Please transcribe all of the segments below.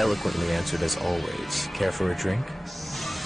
Eloquently answered as always. Care for a drink?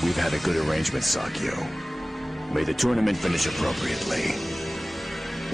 We've had a good arrangement, Sakio. May the tournament finish appropriately.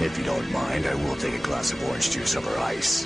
If you don't mind, I will take a glass of orange juice over ice.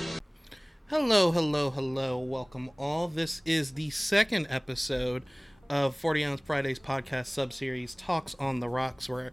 Hello, hello, hello. Welcome all. This is the second episode of 40 Ounce Fridays podcast subseries Talks on the Rocks, where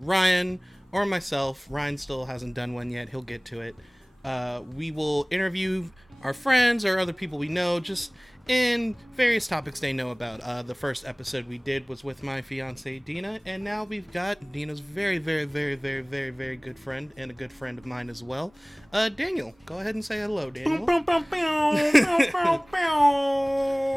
Ryan or myself, Ryan still hasn't done one yet, he'll get to it. Uh, we will interview our friends or other people we know just in various topics they know about. Uh, the first episode we did was with my fiance Dina, and now we've got Dina's very, very, very, very, very, very good friend and a good friend of mine as well, uh, Daniel. Go ahead and say hello, Daniel.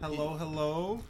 hello, hello.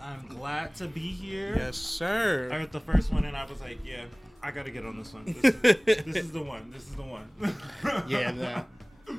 I'm glad to be here. yes, sir. I heard the first one and I was like, yeah, I gotta get on this one. This is, this is the one. This is the one. yeah, that,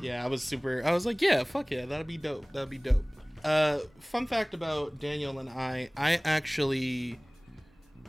yeah, I was super. I was like, yeah, fuck yeah, that'd be dope. That'd be dope. Uh, fun fact about Daniel and I: I actually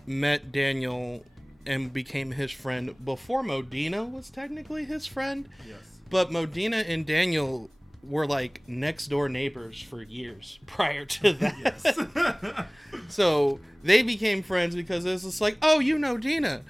met Daniel and became his friend before Modena was technically his friend. yes. But Modena and Daniel were like next door neighbors for years prior to that. Yes. So they became friends because it was just like, oh, you know Dina.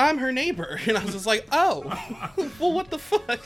I'm her neighbor. And I was just like, oh, well, what the fuck?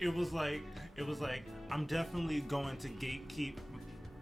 it was like it was like I'm definitely going to gatekeep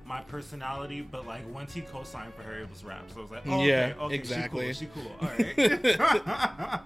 my personality, but like once he co-signed for her, it was rap. So I was like, oh, Yeah, okay, okay, exactly. She cool. She cool. All right.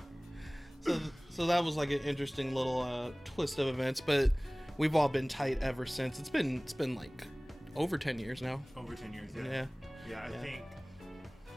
so, so that was like an interesting little uh, twist of events. But we've all been tight ever since. It's been it's been like over ten years now. Over ten years. Yeah. Yeah. Yeah, I Yeah. think,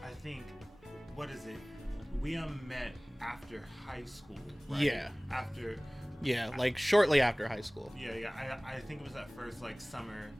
I think, what is it? We um, met after high school. Right? Yeah. After, Yeah, like shortly after high school. yeah, yeah. I, I think it was that first like summer.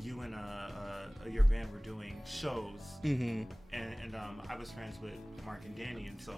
You and uh, uh your band were doing shows, Mm-hmm. and and um, I was friends with Mark and Danny, and so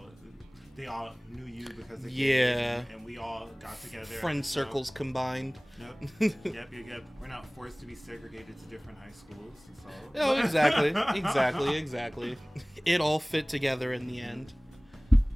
they all knew you because of Yeah. and, and we all got together. Friend so- circles combined. Yep, yep, yep, yep. We're not forced to be segregated to different high schools. So. Oh, exactly, exactly, exactly. It all fit together in the end.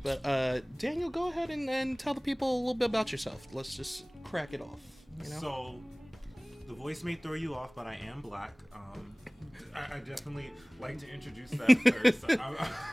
But uh, Daniel, go ahead and, and tell the people a little bit about yourself. Let's just crack it off. You know? So, the voice may throw you off, but I am black. Um, I, I definitely like to introduce that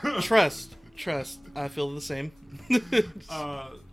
first. Trust, trust. I feel the same. uh,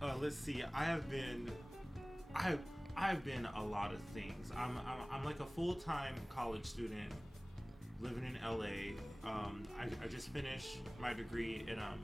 uh, let's see. I have been, I I've been a lot of things. I'm I'm, I'm like a full time college student living in LA. Um, I, I just finished my degree in um,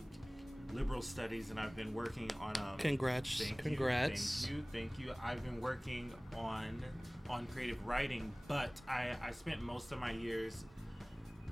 liberal studies, and I've been working on um, Congrats, Thank you, congrats. thank you, thank you. I've been working on on creative writing, but I, I spent most of my years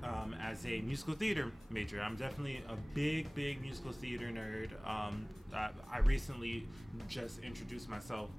um, as a musical theater major. I'm definitely a big, big musical theater nerd. Um, I, I recently just introduced myself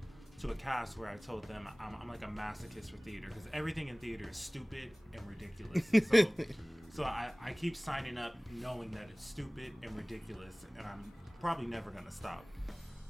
to a cast where I told them I'm, I'm like a masochist for theater because everything in theater is stupid and ridiculous. So, so I, I keep signing up knowing that it's stupid and ridiculous, and I'm probably never gonna stop.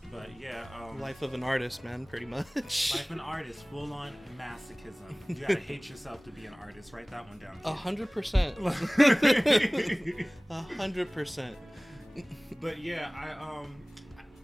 But yeah, um, Life of an artist, man, pretty much. life of an artist, full on masochism. You gotta hate yourself to be an artist. Write that one down. A hundred percent. A hundred percent. but yeah, I um,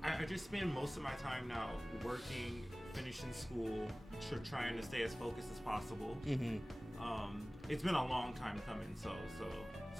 I, I just spend most of my time now working, finishing school, tr- trying to stay as focused as possible. hmm Um, it's been a long time coming, so so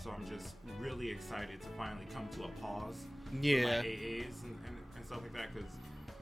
so I'm just really excited to finally come to a pause. Yeah. AAs and, and stuff like that because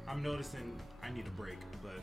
I'm noticing I need a break. But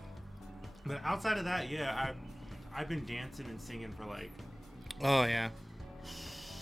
but outside of that, yeah, I've I've been dancing and singing for like Oh yeah.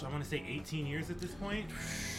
I want to say 18 years at this point.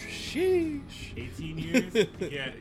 Sheesh. 18 years. yeah,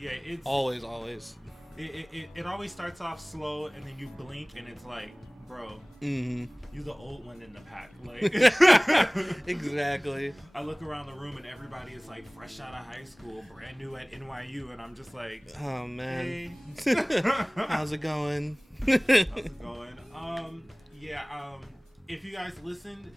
yeah. It's Always, always. it, it, it, it always starts off slow and then you blink and it's like, bro, hmm you the old one in the pack. Like exactly. I look around the room and everybody is like fresh out of high school, brand new at NYU, and I'm just like, Oh man. hey, How's it going? how's it going? Um, yeah. Um, if you guys listened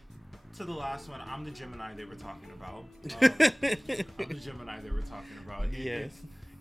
to the last one, I'm the Gemini they were talking about. Um, I'm the Gemini they were talking about. It- Yes.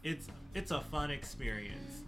It's, it's it's a fun experience.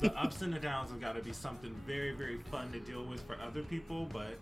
The ups and the downs have got to be something very very fun to deal with for other people, but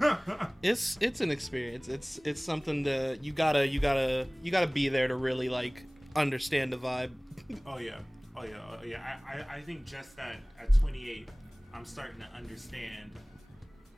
it's it's an experience. It's it's something that you gotta you gotta you gotta be there to really like understand the vibe. oh yeah, Oh yeah, oh, yeah. I, I, I think just that at 28, I'm starting to understand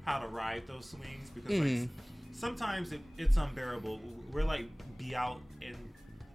how to ride those swings because Mhm. like sometimes it, it's unbearable. We're like be out in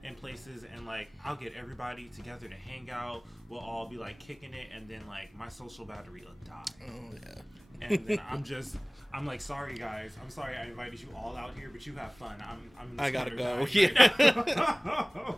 in places and like I'll get everybody together to hang out. We'll all be like kicking it, and then like my social battery will die. Oh yeah. And then I'm just I'm like sorry guys. I'm sorry I invited you all out here, but you have fun. I'm I'm I gotta go. right now.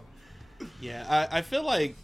Yeah, I, I feel like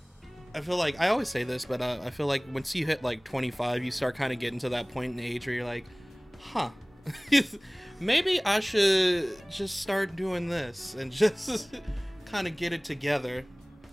I feel like I always say this, but uh, I feel like once you hit like 25, you start kind of getting to that point in age where you're like, huh, maybe I should just start doing this and just kind of get it together.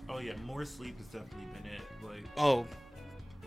Oh yeah, more sleep has definitely been it. Like Oh,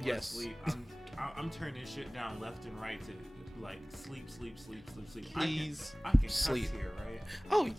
yes. sleep. I'm I- I'm turning shit down left and right to like sleep, sleep, sleep, sleep, sleep. Please I can, I can sleep. here, right? Oh,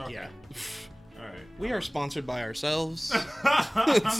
Okay. yeah. All right. We are sponsored by ourselves.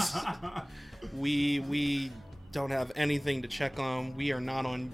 we we don't have anything to check on. We are not on.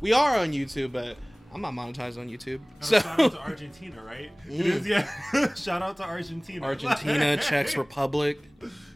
We are on YouTube, but I'm not monetized on YouTube. No, So shout out to Argentina, right? Mm. is, yeah. shout out to Argentina. Argentina, Czech Republic,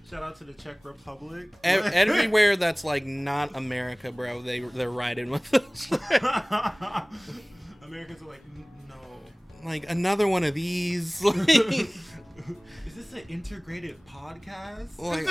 Shout out to the Czech Republic. E- everywhere that's like not America, bro. They they're riding with us. Americans are like, no. like another one of these. Like, Is this an integrated podcast? Like-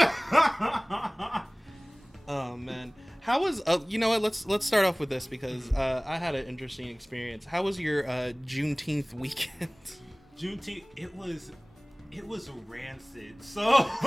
oh man, how was? Uh, you know what? Let's let's start off with this because uh, I had an interesting experience. How was your uh, Juneteenth weekend? Juneteenth, it was, it was rancid. So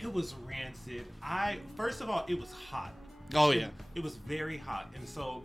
it was rancid. I first of all, it was hot. oh yeah. it was very hot, and so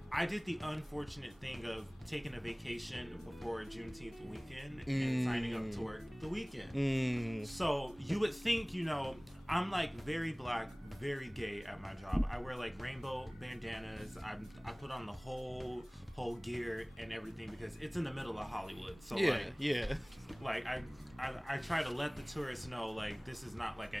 I did the unfortunate thing of taking a vacation before Juneteenth weekend and signing up to Mm. work the weekend. Mm. So you would think, you know, I'm like very black, very gay at my job. I wear like rainbow bandanas. I I put on the whole whole gear and everything because it's in the middle of Hollywood. So yeah, like yeah. like I, I I try to let the tourists know like this is not like a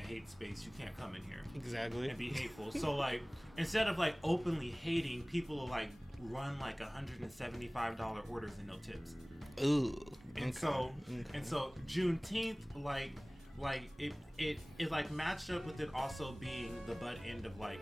hate space. You can't come in here Exactly. and be hateful. so like instead of like openly hating, people will like run like $175 orders and no tips. Ooh. And okay, so okay. and so Juneteenth like like it it it like matched up with it also being the butt end of like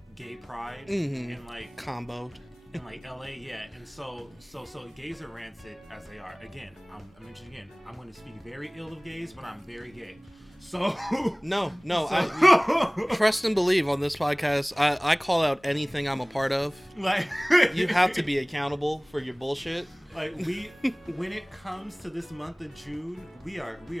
gay pride Mhm. and like comboed. in like LA, yeah. And so so so gays are rancid as they are. Again, I'm I mentioned again, I'm gonna speak very ill of gays, but I'm very gay. So No, no. so- I, trust and believe on this podcast. I, I call out anything I'm a part of. like You have to be accountable for your bullshit. like we when it comes to this month of June, we are we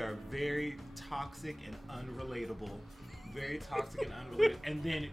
are very toxic and unrelatable. Very toxic and unrelated. And then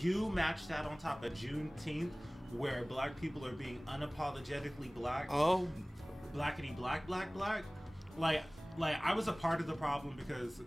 you match that on top of Juneteenth where black people are being unapologetically black. Oh, blackety black black black. Like like I was a part of the problem because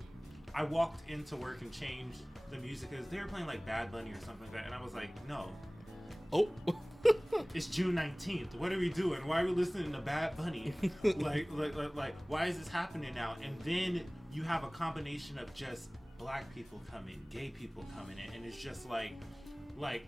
I walked into work and changed the music because they were playing like Bad Bunny or something like that, and I was like, no, oh. it's June nineteenth. What are we doing? Why are we listening to Bad Bunny? like, like, like, like, why is this happening now? And then you have a combination of just black people coming, gay people coming in, and it's just like, like,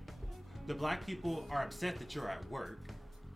the black people are upset that you're at work.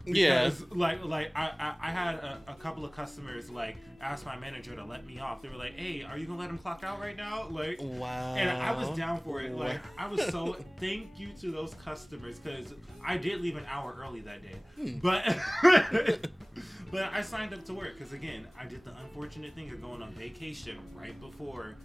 Yeah. Like, like I, I, I had a, a couple of customers like ask my manager to let me off. They were like, "Hey, are you gonna let him clock out right now?" Like, Wow. and I was down for it. Like I was so thank you to those customers because I did leave an hour early that day, Hmm. but but I signed up to work because again I did the unfortunate thing of going on vacation right before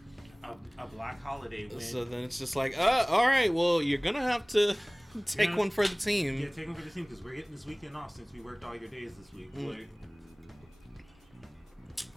a, a black holiday. When So then it's just like, uh, all right, well, you're gonna have to take Yeah. one for the team. yeah, take one for the team because we're getting this weekend off since we worked all your days this week. Mm. Like,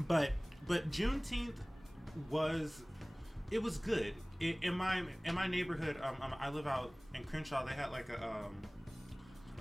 but but Juneteenth was it was good. I in my in my neighborhood, um, um, I live out in Crenshaw. They had like a um,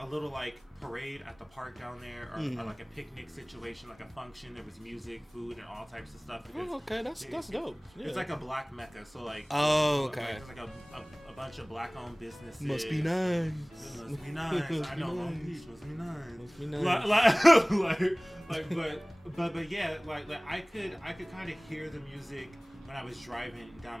a little like parade at the park down there, or, or Mhm. like a picnic situation, like a function. There was music, food, and all types of stuff. Oh, okay, that's it- that's it- dope. It's like a black mecca. So like Oh, okay. there's like a, a, a bunch of black-owned businesses. must be nice. It must be nice. Must I know Long. Beach must be nice. Must be nice. like, like, like, but, but, but, yeah, like, like I could, I could kind of hear the music when I was driving down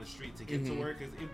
the street to get Mhm. to work. Cause it,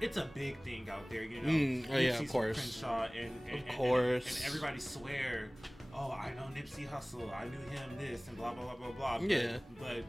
it's a big thing out there, you know. Mm, oh, yeah, of course. Crenshaw and, and, Of and- course. and, everybody swear, oh, I know Nipsey Hussle. I knew him this and blah blah blah blah blah. But, Yeah. but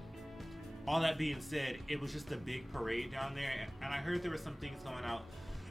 all that being said, it was just a big parade down there, and, and I heard there were some things going out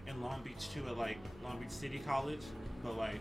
in Long Beach too, at like Long Beach City College. But like,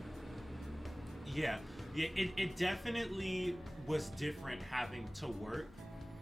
yeah, yeah, it, it definitely was different having to work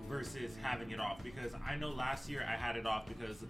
versus having it off because I know last year I had it off because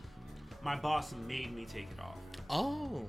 my boss made me take it off. Oh,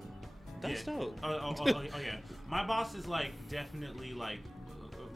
that's yeah. dope. Oh, oh, oh, oh, oh, yeah. My boss is like definitely like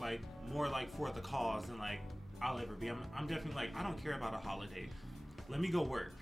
like more like for the cause than like I'll ever be. I'm, I'm definitely like I don't care about a holiday. Let me go work.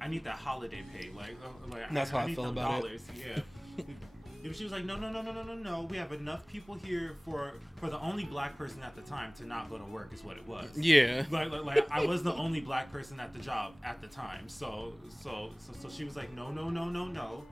I need that holiday pay. Like, uh, like That's how I need feel about it. Yeah. If she was like, no, no, no, no, no, no, no. We have enough people here for for the only black person at the time to not go to work. Is what it was. Yeah. Like, like, like I was the only black person at the job at the time. So, so, so, so she was like, no, no, no, no, no.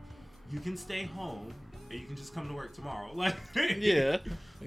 You can stay home and you can just come to work tomorrow. Like, Yeah.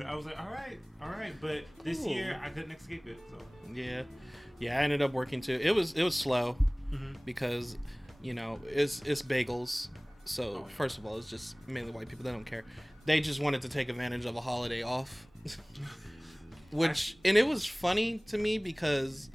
I was like, all right, all right. But this Cool. year I couldn't escape it. So, Yeah, yeah. I ended up working too. It was it was slow Mhm. because you know it's it's bagels. So Oh, first of all, it's just mainly white people. They don't care. They just wanted to take advantage of a holiday off, which and it was funny to me because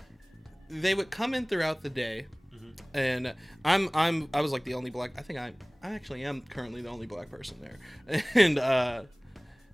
they would come in throughout the day, Mm-hmm. and I'm I'm I was like the only black. I think I I actually am currently the only black person there, and uh,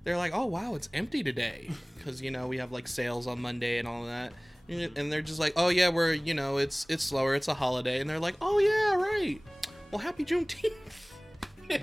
they're like, oh wow, it's empty today because you know we have like sales on Monday and all of that, and and they're just like, oh yeah, we're you know it's it's slower, it's a holiday, and they're like, oh yeah, right. Well, happy Juneteenth.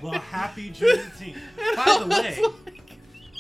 Well, happy Juneteenth. By the way, like-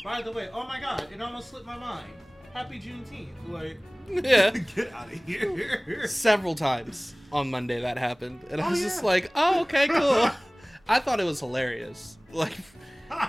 by the way, oh my God, it almost slipped my mind. Happy Juneteenth. Like, yeah. get out of here. Several times on Monday that happened, and I Oh, was just like, oh okay, cool. I thought it was hilarious. Like,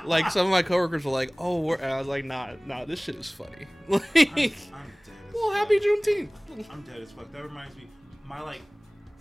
like some of my coworkers were like, oh, we're, and I was like, nah, nah, this shit is funny. Like, I'm, I'm dead. As well, fuck. happy Juneteenth. I'm dead as fuck. That reminds me, my like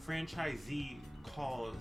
franchisee calls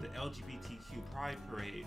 the LGBTQ Pride Parade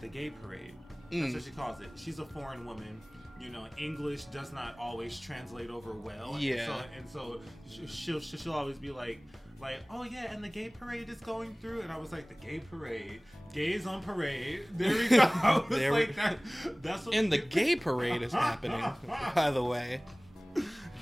the gay parade. That's Mm. what she calls it. She's a foreign woman. You know, English does not always translate over well. And Yeah. so, and so she'll she'll always be like, like, oh yeah, and the gay parade is going through, and I was like, the gay parade, gays on parade. There we go. There we- like that. That's what And the gay parade is happening, by the way.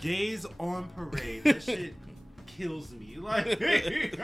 Gays on parade. That shit kills me. Like,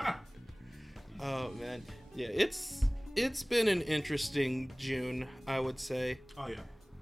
Oh man, yeah, it's it's been an interesting June, I would say, oh yeah.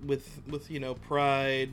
with with you know Pride,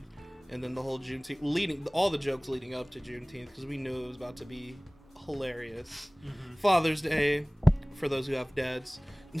and then the whole Juneteenth leading all the jokes leading up to Juneteenth because we knew it was about to be hilarious. Mm-hmm. Father's Day, for those who have dads.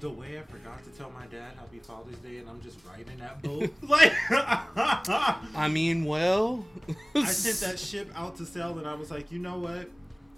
The way I forgot to tell my dad Happy Father's Day, and I'm just writing that boat. like, I mean, well, I sent that ship out to sail, and I was like, you know what?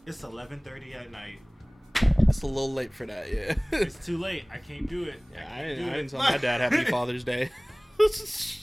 It's 11:30 at night. It's a little late for that, yeah. It's too late. I can't do it. Yeah, I didn't, do I it. didn't tell my dad Happy Father's Day.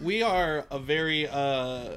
we are a very uh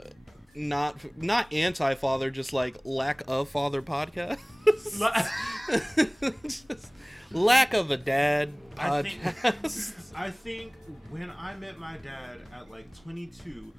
not not anti father, just like lack of father podcast. Lack of a dad I think, podcast. I think when I met my dad at like 22,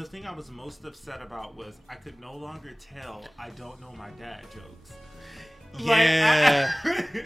the thing I was most upset about was I could no longer tell I don't know my dad jokes. Like, I- yeah,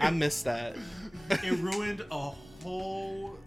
I missed that. it ruined a whole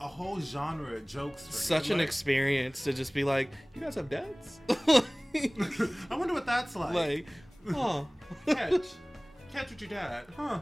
a whole genre of jokes. For Such me. an Like, experience to just be like, you guys have dads? I wonder what that's like. like, oh. catch, catch with your dad, huh?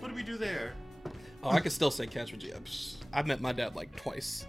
What do we do there? Oh, I can still say catch with you. I've met my dad like twice.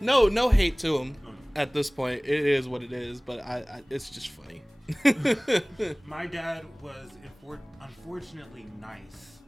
No, no hate to him at this point. It is what it is, but I, I it's just funny. My dad was infor- unfortunately nice,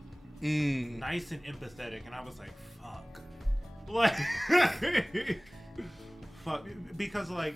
mm, nice and empathetic, and I was like, fuck, like, fuck, because like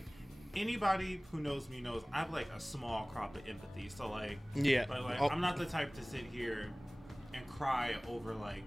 anybody who knows me knows I have like a small crop of empathy. So like, yeah. But like, Oh, I'm not the type to sit here and cry over like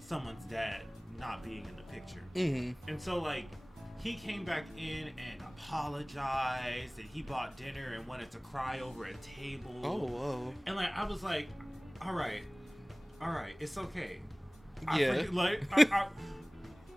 someone's dad not being in the picture. mhm. And so like, he came back in and apologized, and he bought dinner and wanted to cry over a table. Oh, whoa. And like, I was like, all right, all right, it's okay. I Yeah. forgi- like, I,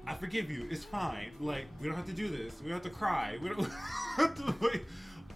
I, I forgive you. It's fine. Like, we don't have to do this. We don't have to cry. We don't have to. Like,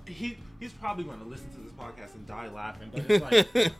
he he's probably going to listen to this podcast and die laughing. But it's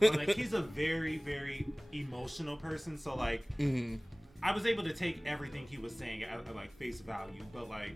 like, like he's a very very emotional person. So like, Mhm. I was able to take everything he was saying at, at like face value. But like,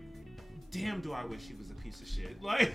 damn, do I wish he was a piece of shit. Like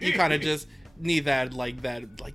you kind of just need that like that like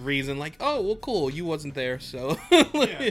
reason like oh well cool you wasn't there so Yeah.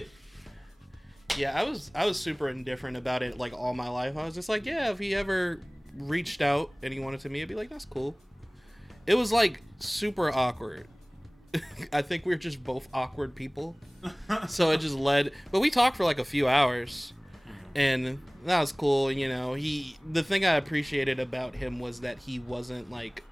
yeah i was i was super indifferent about it like all my life i was just like yeah if he ever reached out and he wanted to me i'd be like that's cool it was like super awkward i think we are just both awkward people. So it just led but we talked for like a few hours. And that was cool you know. He the thing i appreciated about him was that he wasn't like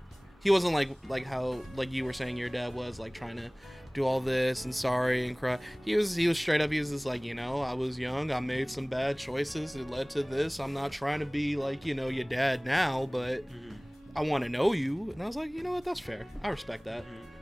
he wasn't like like how like you were saying your dad was like trying to do all this and sorry and cry. He was he was straight up he was just like you know i was young i made some bad choices it led to this. I'm not trying to be like you know your dad now but Mhm, i want to know you. And i was like you know what that's fair. I respect that. Mhm, mhm.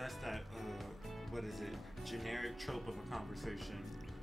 That's that. Uh, what is it? Generic trope of a conversation.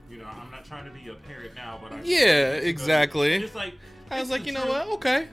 You know, I'm not trying to be a parrot now, but I Yeah, exactly. It's like i was like you know truth. what okay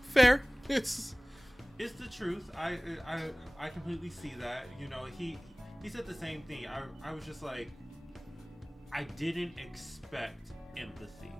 fair it's It's the truth. I I I completely see that. You know, he he said the same thing. I I was just like, I didn't expect empathy,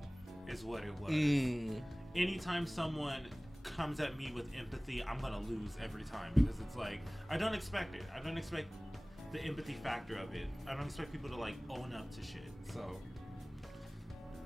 is what it was. mm, Anytime someone comes at me with empathy, I'm gonna lose every time because it's like I don't expect it. I don't expect the empathy factor of it. I don't expect people to like own up to shit. So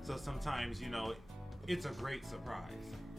so sometimes you know, it's a great surprise.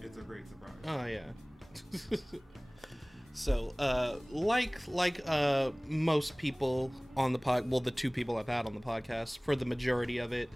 It's a great surprise. Oh yeah. so, uh, like like uh, most people on the pod, well, the two people I've had on the podcast for the majority of it,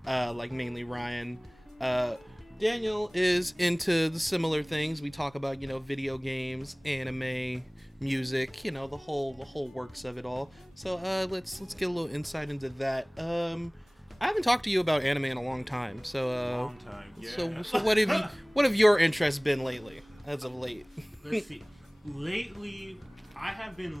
uh, like mainly Ryan, uh, Daniel is into the similar things. We talk about you know video games, anime, music, you know the whole the whole works of it all. So uh, let's let's get a little insight into that. Um, I haven't talked to you about anime in a long time, so uh, Long time. Yeah. so, so what have you, what have your interests been lately, as of late? Let's see. Lately, I have been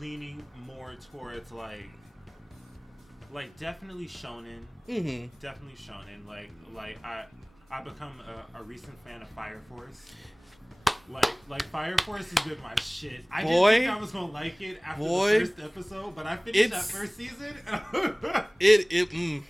leaning more towards like, like definitely shonen. mm-hmm. Definitely shonen. Like, like I, I become a, a recent fan of Fire Force. Like, like Fire Force has been my shit. I Boy. didn't think I was gonna like it after Boy. the first episode, but I finished that first season. It it mm,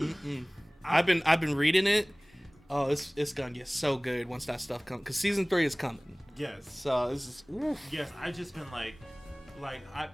mm-mm. I've been I've been reading it. Oh, it's it's gonna get so good once that stuff comes because season three is coming. yes. So this is oof. Yes, I just been like, like I,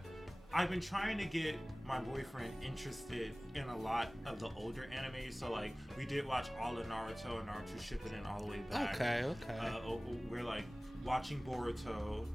I've been trying to get my boyfriend interested in a lot of the older anime. So like, we did watch all of Naruto and Naruto Shippuden all the way back. okay. Okay. Uh, oh, oh, we're like watching Boruto.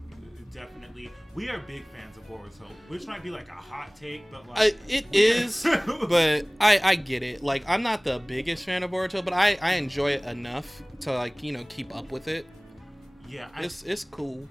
Definitely, we are big fans of Boruto, which might be like a hot take, but like I, it but I I get it. Like I'm not the biggest fan of Boruto, but I I enjoy it enough to like you know keep up with it. yeah, I, It's it's cool.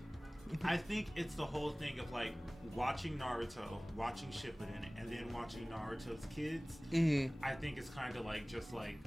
I think it's the whole thing of like watching Naruto, watching Shippuden, and then watching Naruto's kids. hmm I think it's kind of like just like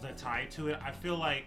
the tie to it. I feel like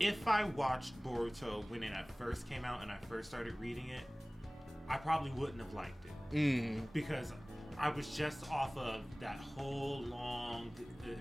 if I watched Boruto when it first came out and I first started reading it, I probably wouldn't have liked it Mm. because I was just off of that whole long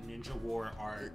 Ninja War arc.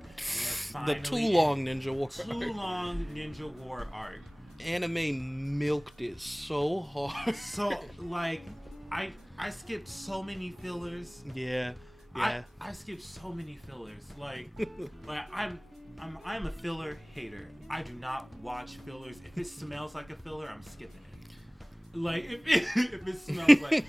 The too long Ninja War. too long Ninja War arc. Anime milked it so hard. So like, I I skipped so many fillers. yeah. Yeah. I, I skip so many fillers. Like, like I'm, I'm, I'm a filler hater. I do not watch fillers. If it smells like a filler, I'm skipping it. Like, if it, if it smells like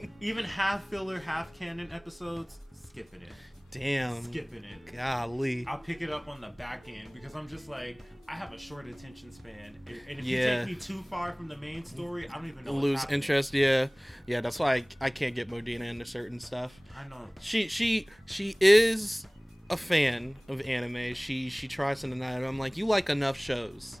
even half filler, half canon episodes, skipping it, Damn. skipping it. Golly. I'll pick it up on the back end because I'm just like I have a short attention span, and if Yeah. you take me too far from the main story, I don't even know. lose interest yeah yeah that's why I, I can't get modena into certain stuff I know. she she she is a fan of anime she she tries to deny it i'm like you like enough shows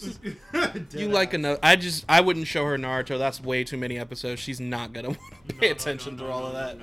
you like enough i just i wouldn't show her naruto that's way too many episodes she's not gonna to pay attention to all of that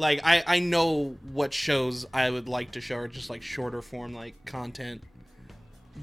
like i i know what shows i would like to show her just like shorter form like content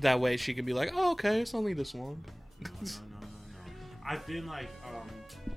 that way she can be like oh okay it's only this long No, no, no, no, no. I've been like um,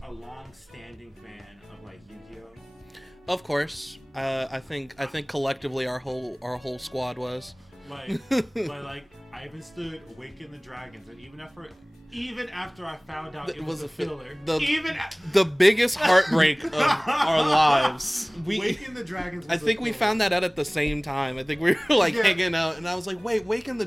a long-standing fan of like Yu-Gi-Oh. Of course, uh, I think I think collectively our whole our whole squad was. Like, but like I even stood Awaken the Dragons, and even after even after I found out Th- it was, a filler, the- even a- The biggest heartbreak of our lives. We, Awaken the Dragons. I was a think we found that out at the same time. I think we were like Yeah. hanging out, and I was like, "Wait, Waking the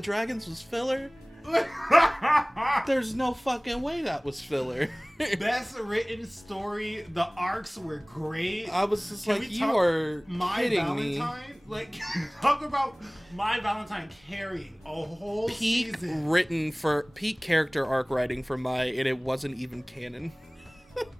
Dragons was filler." There's no fucking way that was filler. Best written story. The arcs were great. I was just Can like, you are My kidding me. Like talk about Mai Valentine carrying a whole Peak season. written for peak character arc writing for my, and it wasn't even canon.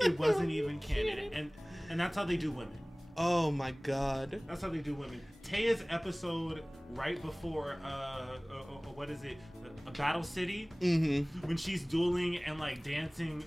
It wasn't even canon, and and that's how they do women. Oh my god. That's how they do women. Téa's episode right before uh, uh, uh what is it? A Battle City Mm-hmm. when she's dueling and like dancing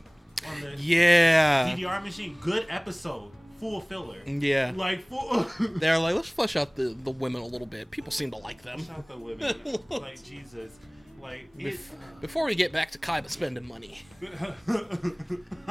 on the Yeah. DDR machine. Good episode. Full filler. Yeah. Like full. They're like, let's flesh out the, the women a little bit. People seem to like them. Shout the women. like Jesus. Like it, Bef- before we get back to Kaiba spending money.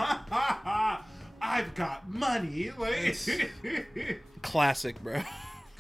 I've got money. Like Classic, bro.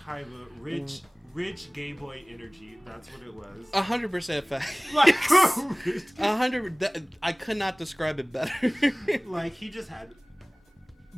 Kaiba, rich, rich gay boy energy. That's what it was. A hundred percent fact. like, A hundred. I could not describe it better. like he just had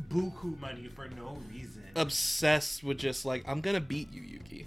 buku money for no reason. Obsessed with just like I'm gonna beat you, Yugi,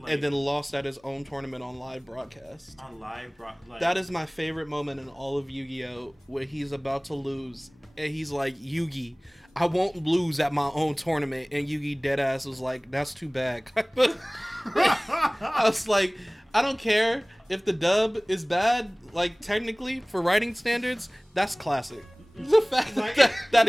like, and then lost at his own tournament on live broadcast. on live, bro. Like, That is my favorite moment in all of Yu-Gi-Oh, where he's about to lose, and he's like, "Yugi, I won't lose at my own tournament," and Yugi deadass was like, "That's too bad." I was like, I don't care if the dub is bad. Like technically, for writing standards, that's classic. The fact Like- that that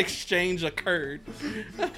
exchange occurred.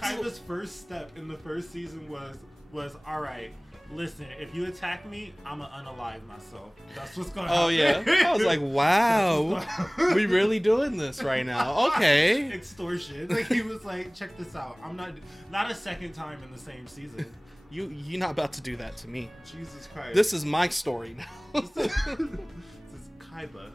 Kaiba's first step in the first season was was all right. Listen, if you attack me, I'ma unalive myself. That's what's gonna. Oh yeah. I was like, wow, we really doing this right now? Okay. extortion. Like he was like, check this out. I'm not not a second time in the same season. You you're not about to do that to me. Jesus Christ. This is my story now. this is Kaiba.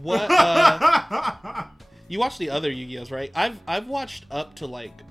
what? Uh, you watched the other Yu-Gi-Ohs, right? I've I've watched up to like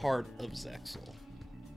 part of Zexal.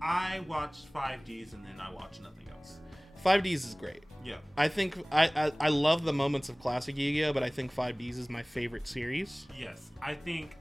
I watched 5Ds and then I watched nothing else. 5Ds is great. Yeah. I think I, I I love the moments of classic Yu-Gi-Oh, but I think 5Ds is my favorite series. Yes. I think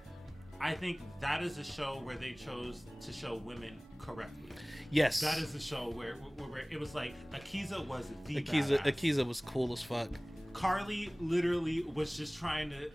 I think that is a show where they chose to show women correctly. Yes, That is the show where, where, where it was like Akiza was the Akiza. badass. Akiza was cool as fuck. Carly literally was just trying to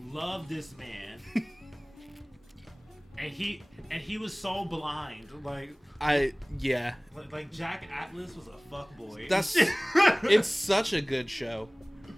love this man. and he and he was so blind. Like I yeah, like, like Jack Atlas was a fuck boy. that's it's such a good show,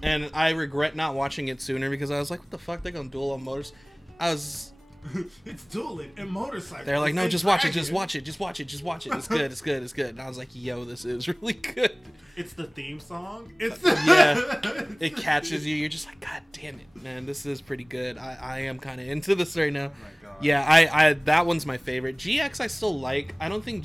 and I regret not watching it sooner because I was like, what the fuck? They're gonna duel on motors. I was. it's dueling and motorcycles. They're like, no, just watch it, just watch it, just watch it, just watch it. It's good, it's good, it's good. And I was like, yo, this is really good. It's the theme song. Uh, it's Yeah. It catches you. You're just like, God damn it, man, this is pretty good. I, I am kind of into this right now. Oh my God. Yeah, I, I that one's my favorite. GX I still like. I don't think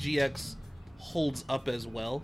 GX holds up as well.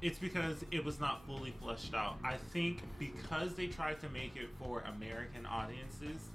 It's because it was not fully fleshed out. I think because they tried to make it for American audiences,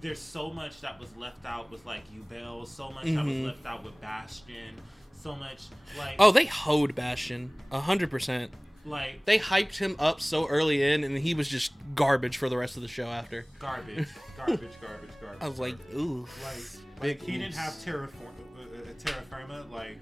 there's so much that was left out with like Yubel, so much that was Mhm. left out with Bastion, so much like Oh, they hoed Bastion a hundred percent. like They hyped him up so early in, and he was just garbage for the rest of the show after. garbage, garbage, garbage, garbage. I was like, ooh, like, big like he didn't have terra, uh, uh, terra firma, like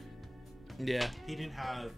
yeah. he didn't have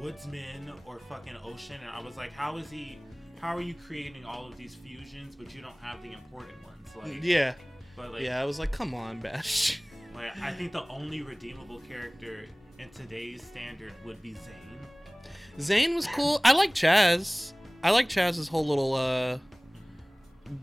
woodsman or fucking ocean, and I was like, how is he? How are you creating all of these fusions, but you don't have the important ones? Like, Yeah, but like, yeah. I was like, come on, Bash. Like, I think the only redeemable character in today's standard would be Zane. Zane was cool. I like Chaz. I like Chaz's whole little uh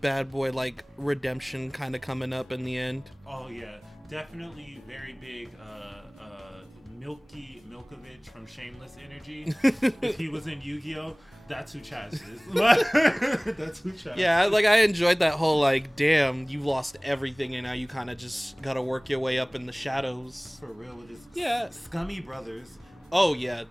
bad boy like redemption kind of coming up in the end. Oh yeah, definitely very big. Uh, uh, Mickey Milkovich from Shameless Energy. if he was in Yu-Gi-Oh, that's who Chaz is. that's who Chaz. Yeah, is. like I enjoyed that whole like, damn, you lost everything and now you kind of just gotta work your way up in the shadows. for real with his Yeah. scummy brothers. Oh yeah,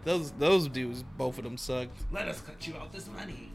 those those dudes, both of them sucked. Let us cut you out this money.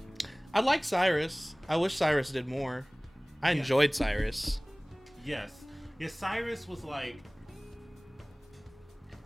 I like Cyrus. I wish Cyrus did more. I Yeah. enjoyed Cyrus. Yes. Yeah, Cyrus was like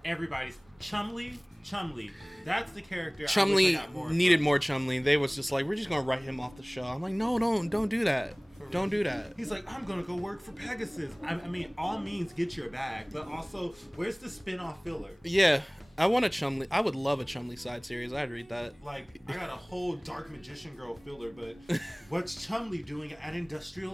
everybody's Chumley. Chumley. That's the character. I wish I Chumley got more needed from. more Chumley. They was just like, we're just gonna write him off the show. I'm like, no, don't don't do that. Don't do that. He's like, I'm gonna go work for Pegasus. I, I mean, all means get your bag, but also, where's the spin-off filler? Yeah, I want a Chumley. I would love a Chumley side series. I'd read that. Like, I got a whole Dark Magician Girl filler, but what's Chumley doing at Industrial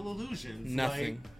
Illusions? Nothing. Like,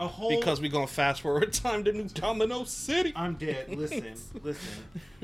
a whole Because we're gonna fast forward time to New Domino City. I'm dead. Listen, listen.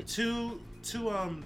To to um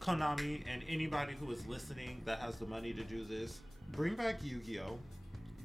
Konami and anybody who is listening that has the money to do this, bring back Yu-Gi-Oh!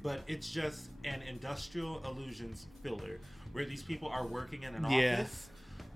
But it's just an industrial illusions filler where these people are working in an Yeah. office.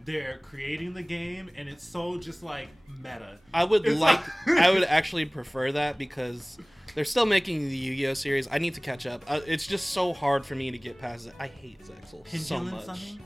They're creating the game, and it's so just like meta. I would It's like. like- I would actually prefer that because they're still making the Yu-Gi-Oh series. I need to catch up. Uh, it's just so hard for me to get past it. I hate Zexal so Pendulum much. summoning.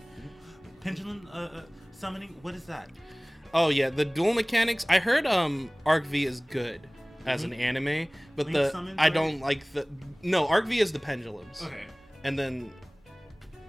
Pendulum uh, uh, summoning. What is that? Oh yeah, the dual mechanics. I heard um Arc V is good as an anime, but Link the summons, I right? don't like the no Arc V is the pendulums, Okay. and then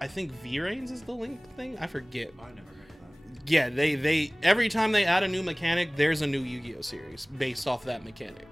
I think VRAINS is the link thing. I forget. I never heard of that. Yeah, they they every time they add a new mechanic, there's a new Yu-Gi-Oh series based off that mechanic.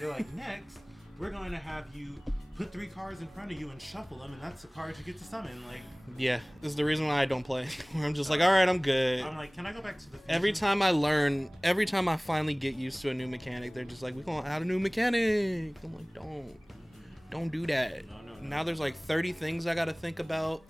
They're like, next, we're going to have you put three cards in front of you and shuffle them, and that's the card you get to summon. Like, Yeah, this is the reason why I don't play. I'm just like, uh, all right, I'm good. I'm like, can I go back to the Every time I learn, every time I finally get used to a new mechanic, they're just like, "We're gonna add a new mechanic." I'm like, "Don't, don't do that." No, no, no. Now there's like 30 things I gotta think about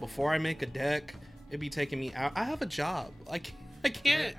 before I make a deck. It'd be taking me out. I have a job. Like, I can't.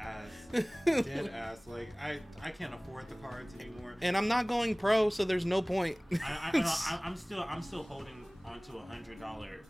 Dead ass. Dead ass. Like, I, I can't afford the cards anymore. And I'm not going pro, so there's no point. I, I, I'm still, I'm still holding onto a hundred dollar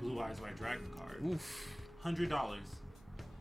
Blue Eyes White Dragon card. Oof. Hundred dollars.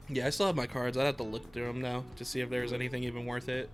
Yeah, I still have my cards. I'd have to look through them now to see if there's anything even worth it.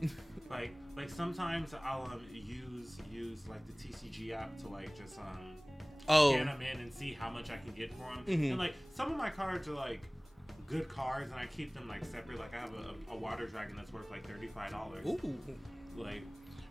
Like, like sometimes I'll um, use use like the TCG app to like just um Oh, scan them in and see how much I can get for them. Mhm. And like some of my cards are like good cards, and I keep them like separate. Like I have a, a water dragon that's worth like thirty five dollars. ooh, Like,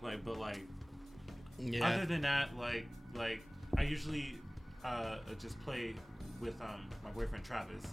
like, but like yeah. other than that, like, like I usually uh just play with um my boyfriend Travis.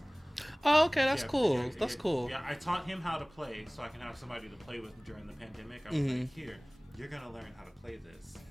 Oh, okay, that's Yeah, cool. yeah, that's yeah, cool. Yeah, I taught him how to play so I can have somebody to play with during the pandemic. I was Mhm. like, here, you're gonna learn how to play this,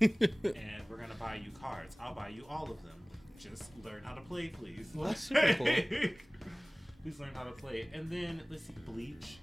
and we're gonna buy you cards. I'll buy you all of them. Just learn how to play, please. Well, that's super cool. Please learn how to play. And then let's see, Bleach.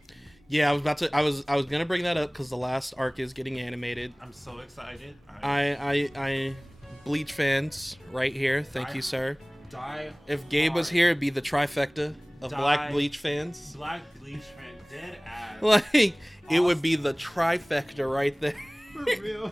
Yeah, I was about to. I was. I was gonna bring that up because the last arc is getting animated. I'm so excited. I, I, I, Bleach fans, right here. Thank I- you, sir. die. If Gabe was here, it'd be the trifecta of Die. Black Bleach fans. Black Bleach fan, dead ass. Like, it would be the trifecta right there. For real.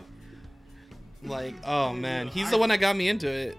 like, oh man, he's I- the one that got me into it.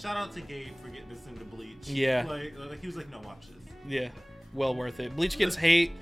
Shout out to Gabe for getting us into Bleach. Yeah. Like, like he was like, no, watch this. yeah, well worth it. Bleach gets hate.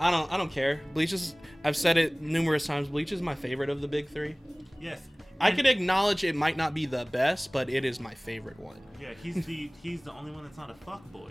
I don't. I don't care. Bleach is. I've said it numerous times. Bleach is my favorite of the big three. Yes. I And- can acknowledge it might not be the best, but it is my favorite one. Yeah, he's the he's the only one that's not a fuck boy.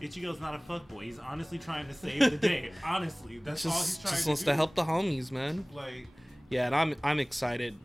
Ichigo's not a fuck boy. He's honestly trying to save the day. honestly, that's all he's Just, trying just to wants do. to help the homies, man. Like, Yeah, and I'm I'm excited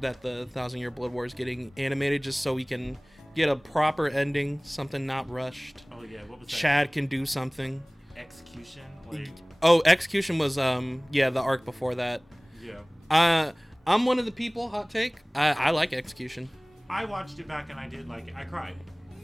that the Thousand Year Blood War is getting animated, just so we can get a proper ending, something not rushed. oh yeah, what was that? Chad can do something. Xcution. Like, Oh, Xcution was um yeah the arc before that. yeah. Uh, I'm one of the people. Hot take. I I like Xcution. I watched it back and I did like it. I cried.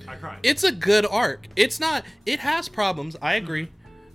I cried. It's a good arc. It's not. It has problems. I agree.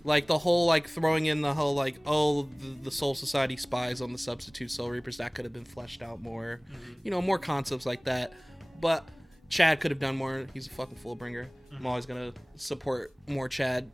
Like the whole like throwing in the whole like oh the, the Soul Society spies on the substitute Soul Reapers that could have been fleshed out more. You know more concepts like that. But Chad could have done more. He's a fucking Fullbringer. I'm mm-hmm. always gonna support more Chad.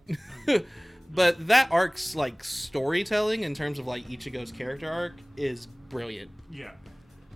but that arc's like storytelling in terms of like Ichigo's character arc is brilliant yeah.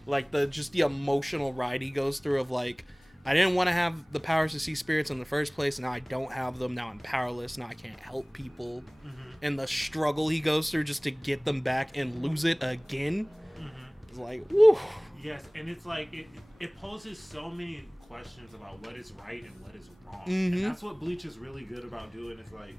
like the just the emotional ride he goes through of like I didn't want to have the powers to see spirits in the first place. Now I don't have them. Now I'm powerless. Now I can't help people. Mm-hmm. And the struggle he goes through just to get them back and lose it again. Mm-hmm. It's like, woo. Yes, and it's like it it poses so many questions about what is right and what is wrong. Mhm. And that's what Bleach is really good about doing. Is like,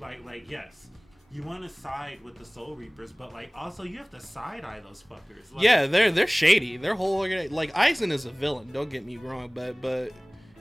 like, like yes, you want to side with the Soul Reapers, but like also you have to side eye those fuckers. Like, yeah, they're they're shady. Their whole like Aizen is a villain. Don't get me wrong, but but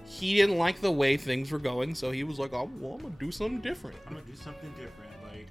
he didn't like the way things were going, so he was like, "Oh, well, I'm gonna do something different." I'm gonna do something different. Like,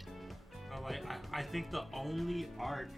I like I, I think the only arc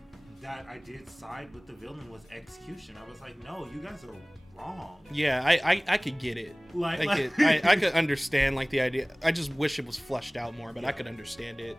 that I did side with the villain was Xcution. I was like, no, you guys are wrong. Yeah, I, I, I could get it. Like, I like- could, I, I could understand like the idea. I just wish it was fleshed out more, but I could understand it.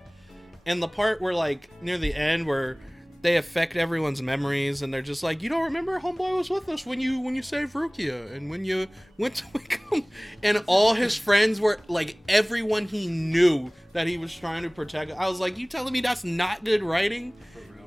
And the part where like near the end where they affect everyone's memories and they're just like, you don't remember homeboy was with us when you when you saved Rukia and when you went to Wickham and all his friends were like everyone he knew that he was trying to protect. I was like, you telling me that's not good writing?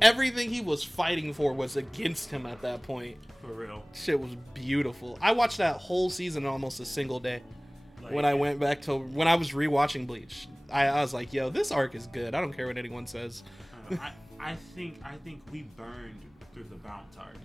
Everything he was fighting for was against him at that point. For real. Shit was beautiful. I watched that whole season in almost a single day. Like, when I went back to when I was rewatching Bleach, I, I was like, "Yo, this arc is good. I don't care what anyone says." I, I think I think we burned through the Bount arc.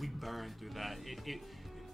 We burned through that. It, it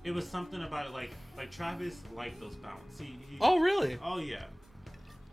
it was something about it like like Travis liked those Bounts. He, he, Oh, really? oh yeah.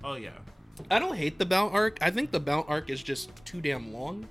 Oh yeah. I don't hate the Bount arc. I think the Bount arc is just too damn long.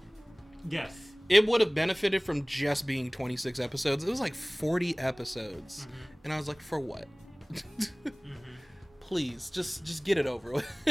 Yes. It would have benefited from just being 26 episodes. It was like 40 episodes, mm-hmm. and I was like, "For what?" Mm-hmm. Please, just just get it over with.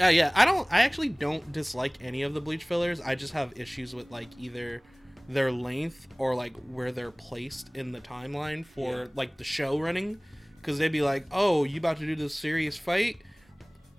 uh, yeah, I don't. I actually don't dislike any of the Bleach fillers. I just have issues with like either their length or like where they're placed in the timeline for Yeah. like the show running. Because they'd be like, "Oh, you about to do this serious fight?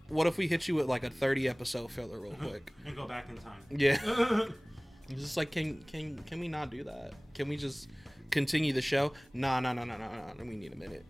What if we hit you with like a 30 episode filler real uh-huh. quick?" And go back in time. Yeah. It's just like, can can can we not do that? Can we just continue the show? Nah, nah, nah, nah, nah, nah. We need a minute.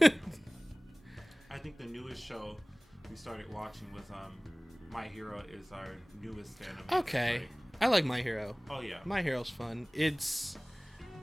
I think the newest show we started watching was um My Hero is our newest anime. okay, Like, I like My Hero. oh yeah. My Hero's fun. It's.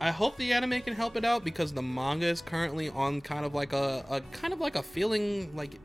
I hope the anime can help it out because the manga is currently on kind of like a, a kind of like a feeling like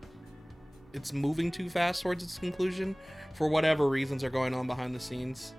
it's moving too fast towards its conclusion for whatever reasons are going on behind the scenes.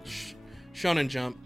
Sh- Shonen Jump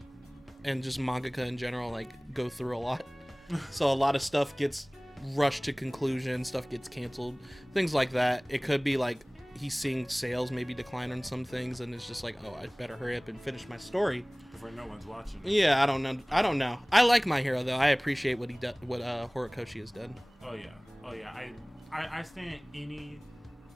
and just mangaka in general like go through a lot. so a lot of stuff gets rushed to conclusion, stuff gets canceled, things like that. It could be like he's seeing sales maybe decline on some things and it's just like, "Oh, I better hurry up and finish my story." Before no one's watching. Yeah, I don't know. I don't know. I like my hero though. I appreciate what he do- what uh Horikoshi has done. Oh yeah. Oh yeah. I I, I stand any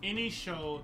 any show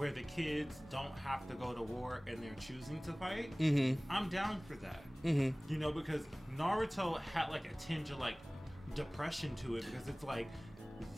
where the kids don't have to go to war and they're choosing to fight. Mhm. I'm down for that. Mhm. You know, because Naruto had like a tinge of like depression to it because it's like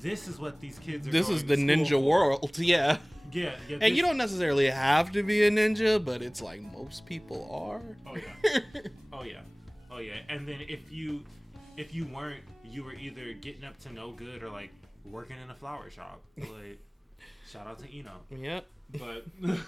this is what these kids are. This is the ninja for. world. Yeah. Yeah, yeah. And you don't necessarily have to be a ninja, but it's like most people are. Oh yeah. Oh yeah. Oh yeah. And then if you if you weren't, you were either getting up to no good or like working in a flower shop. Like shout out to Ino. yep. But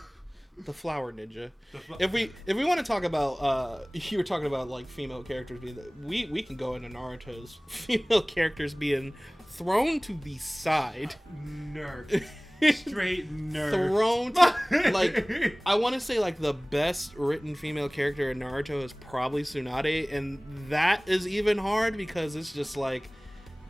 The flower ninja. the fl- If we if we want to talk about uh you were talking about like female characters being we we can go into Naruto's female characters being thrown to the side. nerf. Straight nerf. thrown to, like I want to say like the best written female character in Naruto is probably Tsunade and that is even hard because it's just like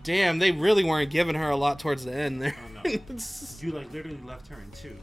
damn they really weren't giving her a lot towards the end there. It's- You like literally left her in two.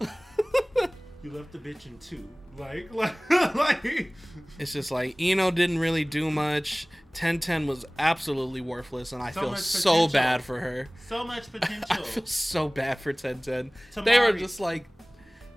You left the bitch in two. Like like like it's just like Ino didn't really do much. Ten Ten was absolutely worthless and I So feel so potential. bad for her. so much potential. I feel so bad for Ten Ten. They were just like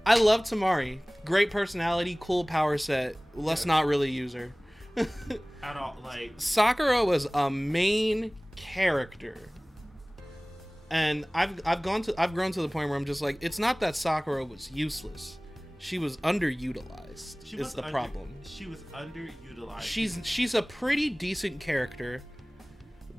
I love Temari. Great personality, cool power set. Let's not really use her. At all like Sakura was a main character. And I've I've gone to I've grown to the point where I'm just like it's not that Sakura was useless. She was underutilized. she is was the under- problem. She was underutilized. She's she's a pretty decent character,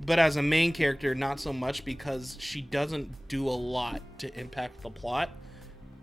but as a main character not so much because she doesn't do a lot to impact the plot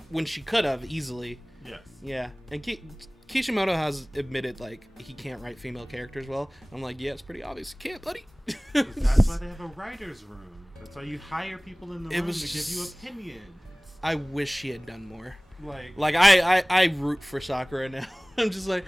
when she could have easily. yes. Yeah, and Ki- Kishimoto has admitted like he can't write female characters well. I'm like, yeah, it's pretty obvious. You can't, buddy. That's why they have a writer's room. That's why you hire people in the It room was to give you opinions. I wish she had done more. Like, Like I, I, I root for Sakura now. I'm just like,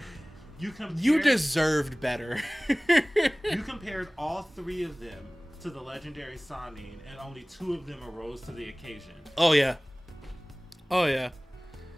you compared, you deserved better. you compared all three of them to the legendary Sannin, and only two of them arose to the occasion. oh yeah. Oh yeah.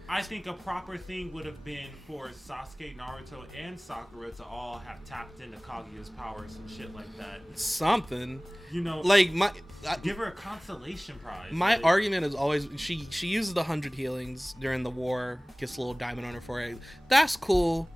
I think a proper thing would have been for Sasuke, Naruto, and Sakura to all have tapped into Kaguya's powers and shit like that. Something. You know, Like my I, give her a consolation prize. my like, argument is always she she uses the hundred healings during the war, gets a little diamond on her forehead. That's cool.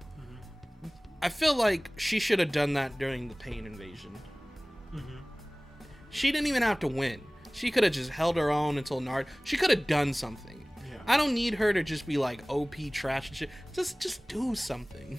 I feel like she should have done that during the Pain invasion. Mm-hmm. She didn't even have to win. She could have just held her own until Nard. She could have done something. I don't need her to just be like OP trash and shit. Just just do something.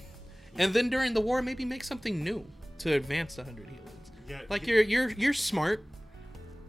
And then during the war, maybe make something new to advance the hundred healings. Yeah, Like you're you're you're smart.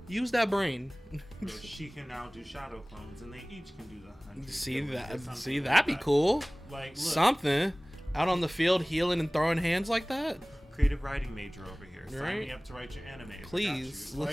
Use that brain. She can now do shadow clones, and they each can do the hundred. see healings or that? See like that'd be that. cool. Like look, Something out on the field healing and throwing hands like that. creative writing major over here. Sign Right. me up to write your anime. Please, you.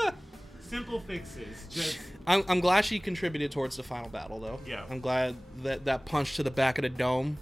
simple fixes. Just I'm, I'm glad she contributed towards the final battle, though. Yeah. I'm glad that that punch to the back of the dome.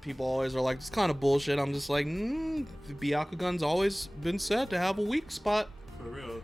People always are like, it's kind of bullshit. I'm just like, mm, the Byakugan's always been said to have a weak spot. for real.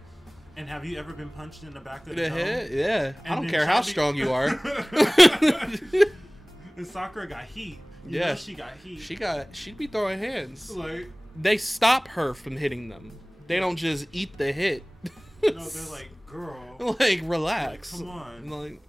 And have you ever been punched in the back of the, The dome? head, yeah. I don't care how Chabi- strong you are. and Sakura got heat. You Yeah. know she got heat. she got, she'd be throwing hands. like They stop her from hitting them. They don't just eat the hit. no, they're like, girl. like relax. Come on. Like,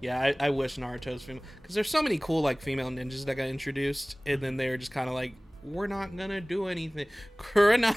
yeah, I, I wish Naruto's female because there's so many cool like female ninjas that got introduced, and then they were just kind of like, we're not gonna do anything. Kurenai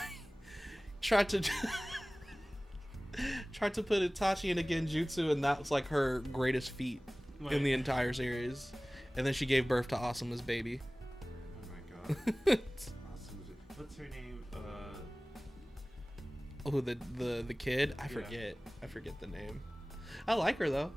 tried to tried to put Itachi in a genjutsu, and that was like her greatest feat in the entire series. And then she gave birth to Asuma's baby. Oh my god. Oh, the the the kid? I Yeah. forget. I forget the name. I like her though.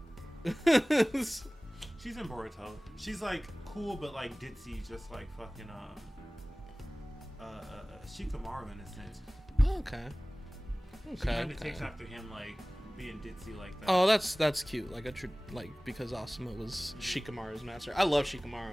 she's in Boruto. She's like cool, but like ditzy, just like fucking um, uh, uh, uh Shikamaru in a sense. okay. She Okay. kind of okay. takes after him, like being ditzy like that. Oh, that's that's cute. Like a tr- like because Asuma was Shikamaru's master. I love Shikamaru.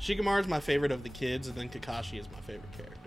Shikamaru's my favorite of the kids, and then Kakashi is my favorite character.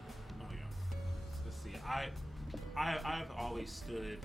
Oh yeah. Let's see. I, I, I've always stood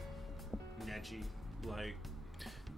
Neji. Like,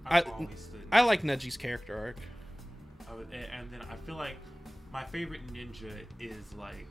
I've I- always stood. I like Neji's character arc. Would, and then I feel like my favorite ninja is like.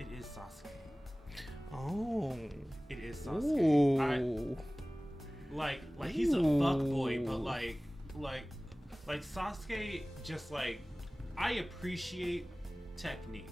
It is Sasuke. Oh. It is Sasuke. I, Ooh. like like he's a fuckboy, but like like like Sasuke just like I appreciate technique.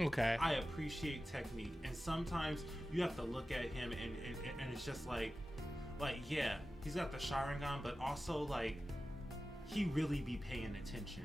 Okay. I appreciate technique, and sometimes you have to look at him and and, and it's just like like yeah, he's got the Sharingan, but also like he really be paying attention.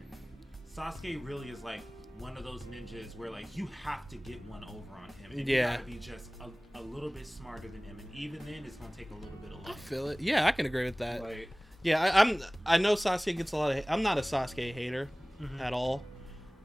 Sasuke really is like one of those ninjas where like you have to get one over on him. And Yeah. You gotta be just a, a little bit smarter than him, and even then, it's gonna take a little bit of I luck. feel it. Yeah, I can agree with that. Like, Yeah, I, I'm. I know Sasuke gets a lot of. I'm not a Sasuke hater Mhm. at all,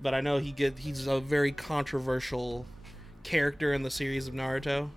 but I know he get. He's a very controversial character in the series of Naruto,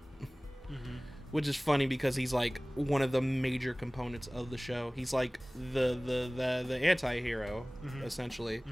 mhm. which is funny because he's like one of the major components of the show. He's like the the the, the anti-hero Mhm. essentially.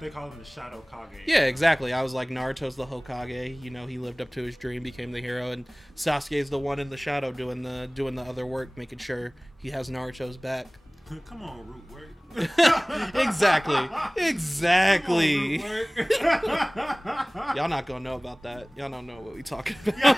they call him the Shadow Kage. Yeah, exactly. I was like Naruto's the Hokage. You know, he lived up to his dream, became the hero, and Sasuke's the one in the shadow doing the doing the other work, making sure he has Naruto's back. Come on, root work. exactly. Exactly. On, root work. Y'all not gonna know about that. Y'all don't know what we talking about.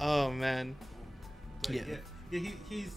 oh man. But Yeah. yeah, yeah, he, he's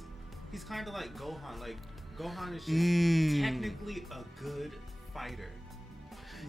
he's kind of like Gohan. Like Gohan is just Mm. technically a good fighter.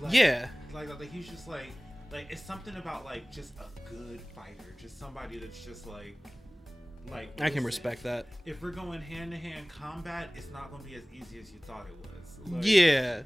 Like, Yeah. like, like he's just like like it's something about like just a good fighter, just somebody that's just like like. I can respect that. If we're going hand to hand combat, it's not going to be as easy as you thought it was. Like, Yeah.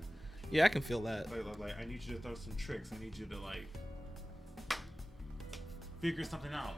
Yeah, I can feel that. Like, like, like, I need you to throw some tricks. I need you to like figure something out.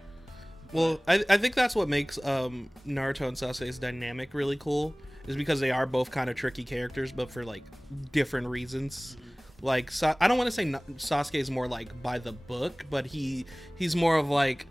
Well, I, I think that's what makes um, Naruto and Sasuke's dynamic really cool, is because they are both kind of tricky characters, but for like different reasons. Like Sa- I don't want to say Sasuke is more like by the book, but he he's more of like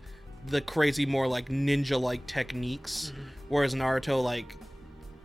the crazy, more like ninja like techniques, mm-hmm. whereas Naruto like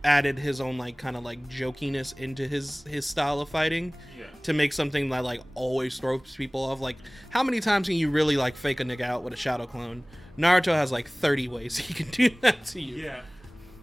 added his own like kind of like jokiness into his his style of fighting Yeah. to make something that like always throws people off. Like, how many times can you really like fake a nigga out with a shadow clone? Naruto has like 30 ways he can do that to you. Yeah,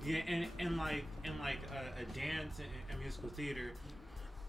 yeah, and and like in like a, a dance and, and musical theater,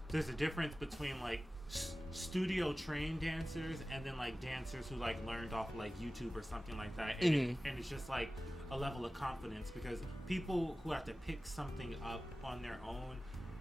there's a difference between like s- studio trained dancers and then like dancers who like learned off like YouTube or something like that. And, it, mm-hmm. and it's just like a level of confidence because people who have to pick something up on their own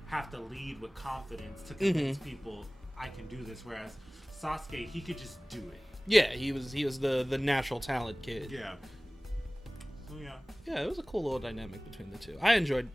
have to lead with confidence to convince mm-hmm. people I can do this. Whereas Sasuke, he could just do it. Yeah, he was he was the the natural talent kid. Yeah. So yeah. yeah, it was a cool little dynamic between the two. I enjoyed,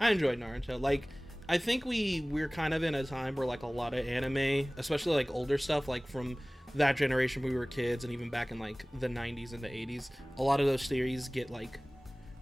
I enjoyed Naruto. Like, I think we we're kind of in a time where like a lot of anime, especially like older stuff, like from that generation we were kids, and even back in like the '90s and the '80s, a lot of those series get like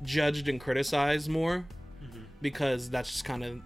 judged and criticized more because that's just kind of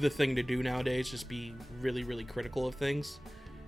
the thing to do nowadays. Just be really, really critical of things.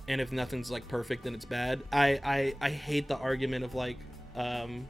And if nothing's like perfect, then it's bad. I I, I hate the argument of like um,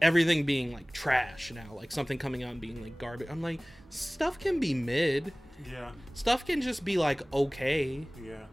everything being like trash now, like something coming out and being like garbage. I'm like, stuff can be mid. Yeah. Stuff can just be like okay. Yeah.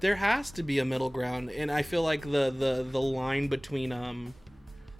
There has to be a middle ground, and I feel like the the the line between um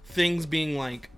things being like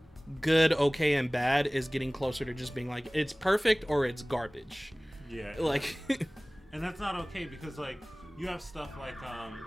good, okay, and bad is getting closer to just being like it's perfect or it's garbage. Yeah. Like, and that's not okay because like you have stuff like um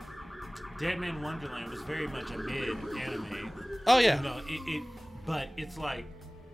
Deadman Wonderland was very much a mid anime. oh yeah, You know, it, it but it's like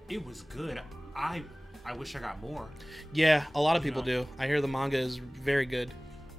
it was good. I I wish I got more. yeah, a lot of people know. do. I hear the manga is very good.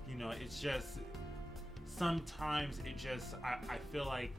You know, it's just sometimes it just I, I feel like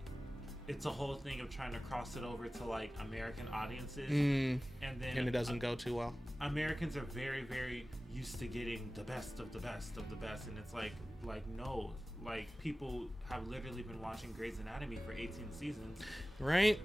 it's a whole thing of trying to cross it over to like American audiences Mm, and then and it doesn't go too well. Americans are very, very used to getting the best of the best of the best, and it's like, like no, like people have literally been watching Grey's Anatomy for 18 seasons, Right?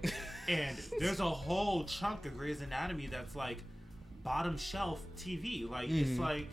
and there's a whole chunk of Grey's Anatomy that's like bottom shelf TV. Like it's Mhm. like,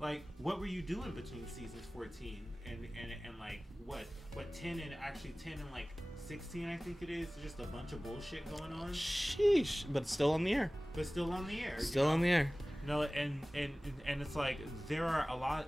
like what were you doing between seasons 14 and and and like what what 10 and actually 10 and like 16 I think it is just a bunch of bullshit going on, Sheesh, but still on the air. but still on the air. you Still on the air. No, and and and it's like there are a lot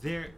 there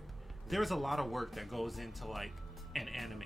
there's a lot of work that goes into like an anime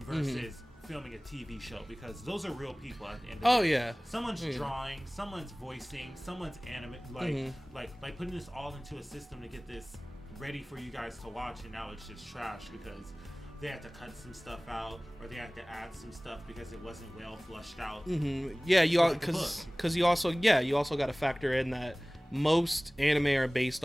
versus Mm-hmm. filming a TV show because those are real people at the end of Oh day. yeah. Someone's Yeah. drawing, someone's voicing, someone's anime like Mhm. like like putting this all into a system to get this ready for you guys to watch and now it's just trash because they had to cut some stuff out or they had to add some stuff because it wasn't well flushed out. hmm Yeah, you all because because you also yeah you also got to factor in that most anime are based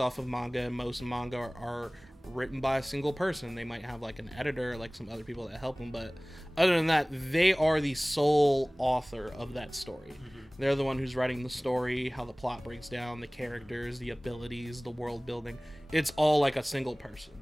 off of manga and most manga are, are written by a single person. They might have like an editor, like some other people that help them, but other than that, they are the sole author of that story. They're the one who's writing the story, how the plot breaks down, the characters, the abilities, the world building. It's all like a single person.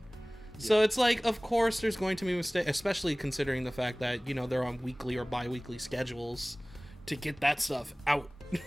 So it's like, of course, there's going to be mistakes, especially considering the fact that you know they're on weekly or bi-weekly schedules to get that stuff out.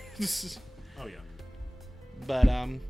Oh yeah. but um,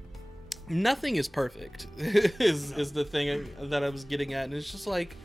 nothing is perfect. is is the thing that I was getting at, and it's just like,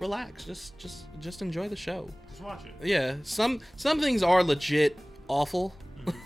relax, just just just enjoy the show. Just watch it. Yeah, some some things are legit awful,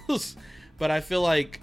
but I feel like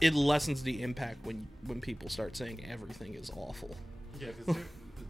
it lessens the impact when when people start saying everything is awful. Yeah, because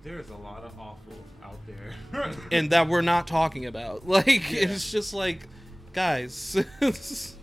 there, there's a lot of awful out there. and that we're not talking about. Like Yeah. it's just like, guys. Jesus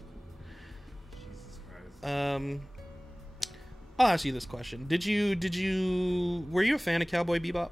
Christ. um, I'll ask you this question: Did you did you were you a fan of Cowboy Bebop?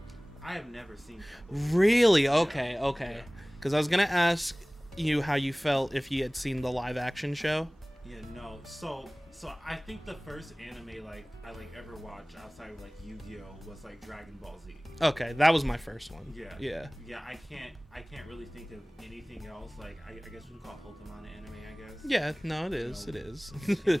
I have never seen that. Really? Okay, okay. Yeah. Because I was gonna ask you how you felt if you had seen the live action show. Yeah, no. So, so I think the first anime like I like ever watched outside of like Yu-Gi-Oh was like Dragon Ball Z. Okay, that was my first one. Yeah. Yeah. Yeah, I can't I can't really think of anything else. Like I, I guess we can call Pokemon anime. I guess. Yeah. No, it is. No. It is.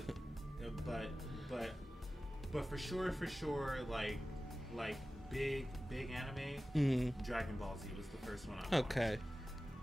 But but but for sure, for sure, like like big big anime. mm, Dragon Ball Z was the first one I watched. okay.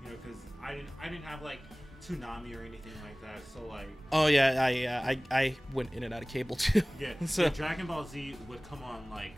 You know, because I didn't I didn't have like Toonami or anything like that. So like Oh yeah, I uh, I I went in and out of cable too. yeah, So- the Dragon Ball Z would come on like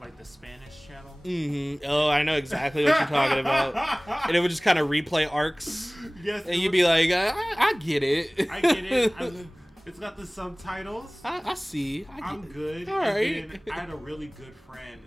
like the Spanish channel. Mm hmm Oh, I know exactly what you're talking about. And it would just kind of replay arcs, yes, and you'd would- be like, I, I, I get it. I get it. I'm, it's got the subtitles. I, I see. I I'm good. All then I had a really good friend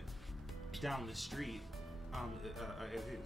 down the street. Um, uh, uh,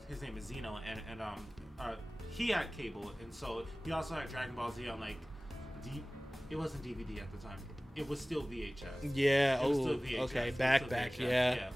his name is Zeno, and and um, uh, he had cable, and so he also had Dragon Ball Z on like, D- it wasn't DVD at the time. it was still VHS. Yeah. It was Oh, still VHS. okay. Back, back. VHS, Yeah. yeah.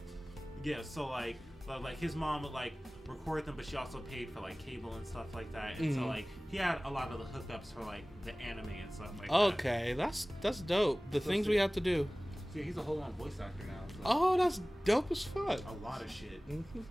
Yeah, So like, like, like his mom would like record them, but she also paid for like cable and stuff like that. And Mhm. so like he had a lot of the hookups for like the anime and stuff like that. Okay, that's that's dope. The So things we have to do. See, he's a whole on voice actor now. so Oh, that's dope as fuck. a lot of shit. Mm-hmm.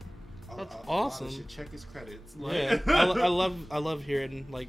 That's a- a lot of awesome. shit. Check his credits. Yeah, I, I love I love hearing like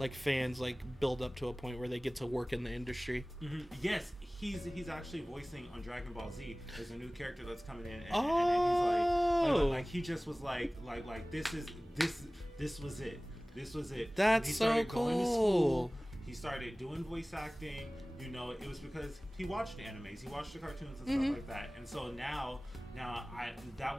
like fans like build up to a point where they get to work in the industry. Mm-hmm. Yes, he's he's actually voicing on Dragon Ball Z. There's a new character that's coming in, and, and- Oh. and he's like, like, like, he just was like, like, like this is this this was it. This was it. That's he so started going to cool. school. He started doing voice acting. You know, it was because he watched animes, he watched the cartoons and Mhm. stuff like that. And so now, now I that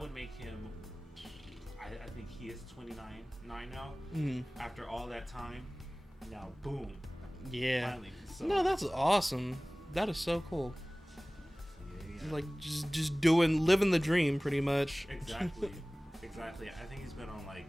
would make him. I, I think he is 29 nine now. Mm, After all that time, now boom, yeah. finally. So, No, that's awesome. That is so cool. yeah, yeah. Like just just doing living the dream pretty much. Exactly. exactly. I think he's been on like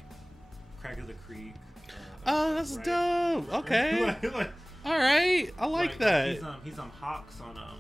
Craig of the Creek. uh, Oh, that's right? dope. Okay. like, like, All right. I like that. He's um he's on Hawks on um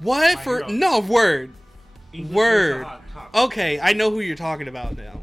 What for? Hero. No word. English Word. Hawk- Okay, I know who you're talking about now.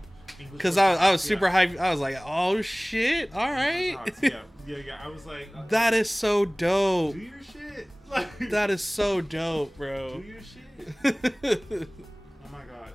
Cause I, I was super yeah. hyped. I was like, oh shit. All right. Hawks, yeah, yeah, yeah. I was like, that is so dope. do your shit. Like, That is so dope, bro. do your shit. Oh my god.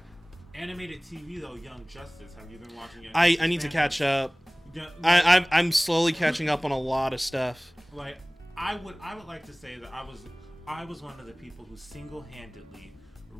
Animated TV though, Young Justice. Have you been watching it? I, I need to catch up. Yeah, I, I'm, I'm slowly catching up on a lot of stuff. like I would I would like to say that I was I was one of the people who single-handedly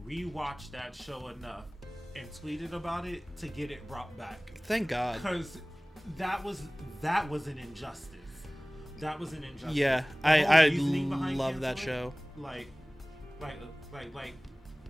rewatched that show enough and tweeted about it to get it brought back Thank God. because that was that was an injustice. That was an injustice. Yeah, The I, I love that show. Like, like, like, like.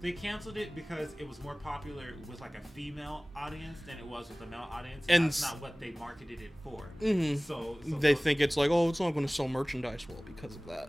They canceled it because it was more popular with like a female audience than it was with a male audience, and, And that's not what they marketed it for. Mhm. So, so They think it's like, oh, it's not going to sell merchandise well because of that.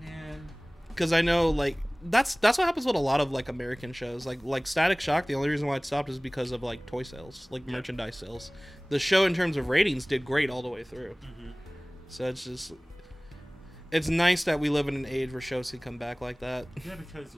man, Because I know, like, that's that's what happens with a lot of like American shows. Like like Static Shock. The only reason why it stopped is because of like toy sales, like Yeah. merchandise sales. The show, in terms of ratings, did great all the way through. Mhm. So it's just, it's nice that we live in an age where shows can come back like that. Yeah, because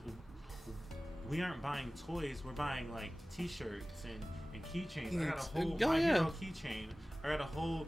we aren't buying toys; we're buying like T-shirts and and keychains. I got a whole oh, My yeah. Hero keychain. I got a whole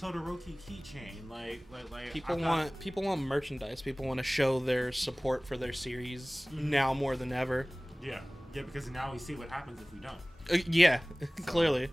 Todoroki keychain. Like, like, like People got- want people want merchandise. People want to show their support for their series Mhm. now more than ever. Yeah, yeah, because now we see what happens if we don't. Uh, yeah, clearly.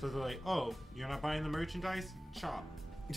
So they're like, "Oh, you're not buying the merchandise? Chop.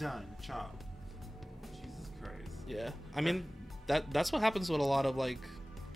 Done. Chop." Jesus Christ. Yeah, I mean that that's what happens with a lot of like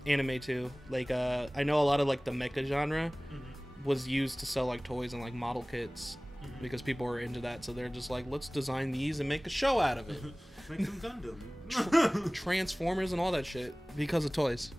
anime too. Like uh, I know a lot of like the mecha genre Mhm. was used to sell like toys and like model kits Mhm. because people were into that. So they're just like, let's design these and make a show out of it. Make some Gundam. Transformers and all that shit because of toys.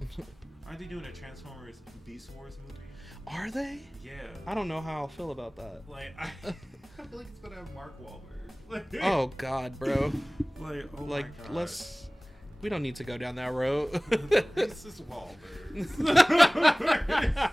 Aren't they doing a Transformers Beast Wars movie? Are they? Yeah. I don't know how I'll feel about that. Like I, I feel like it's gonna have Mark Wahlberg. Like, Oh God, bro. like oh like let's. We don't need to go down that road. this is Wahlberg.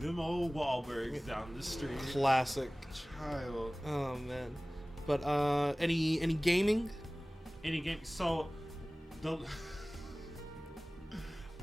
Them old Wahlbergs down the street. Classic. Child. Oh man. But uh, any any gaming? Any game? So, the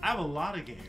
I have a lot of games.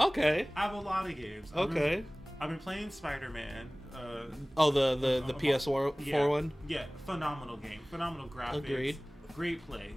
Okay. I have a lot of games. I've been- Okay. I've been playing Spider Man. Uh, Oh, the the the uh, PS4 yeah, one. Yeah, phenomenal game. Phenomenal graphics. Agreed. Great play.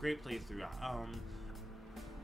Great playthrough. Um,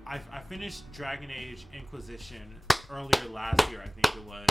I, I finished Dragon Age Inquisition earlier last year, I think it was,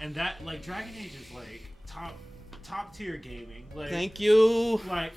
and that like Dragon Age is like top top tier gaming. Like, Thank you. Like,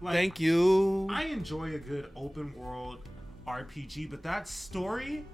like Thank you. I enjoy a good open world RPG, but that story,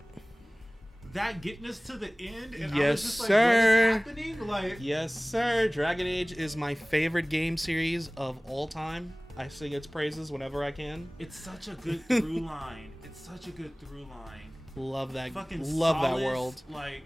that getting us to the end, and I Yes, was just like, sir. what is happening? Like, Yes, sir. Dragon Age is my favorite game series of all time. I sing its praises whenever I can. it's such a good through line. It's such a good through line. Love that. Fucking love that world. Like,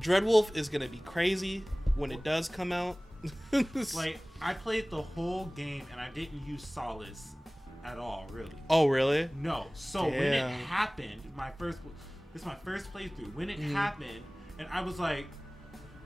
Dreadwolf is gonna be crazy when it does come out. like I played the whole game and I didn't use Solas at all, really. oh really? No. So when it happened, my first this is my first playthrough. When it Mhm. happened, and I was like,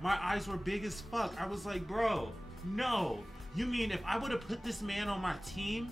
my eyes were big as fuck. I was like, bro, no. You mean if I would have put this man on my team,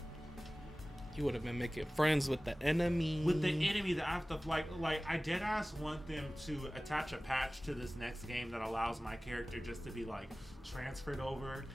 You would have been making friends with the enemy. with the enemy that I have to like like I dead ass want them to attach a patch to this next game that allows my character just to be like transferred over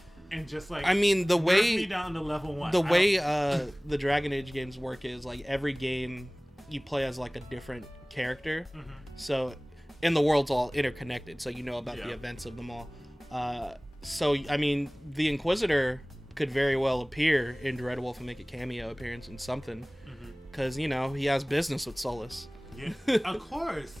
and just like I mean, the way- me down to level one. the way uh, the Dragon Age games work is like every game you play as like a different character. Mm-hmm. So, and the world's all interconnected, so you know about the events of them all. Uh, so, I mean, the Inquisitor could very well appear in Dreadwolf and make a cameo appearance in something, Mm-hmm. because you know he has business with Solas. yeah, of course,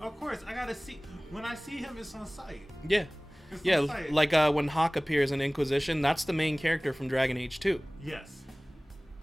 of course I gotta see when I see him. It's on site. Yeah. It's Yeah, like uh, when Hawke appears in Inquisition, that's the main character from Dragon Age 2. yes,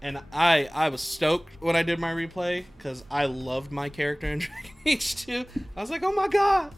and I I was stoked when I did my replay because I loved my character in Dragon Age 2. I was like, oh my god.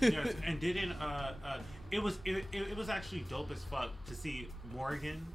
yes, and didn't uh uh it was it, it, was actually dope as fuck to see Morrigan.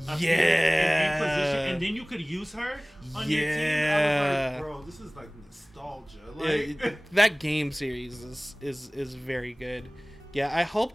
in Yeah. Inquisition, and then you could use her on your team. I was Yeah. like, bro, this is like nostalgia. Like, it- that game series is is is very good. Yeah, I hope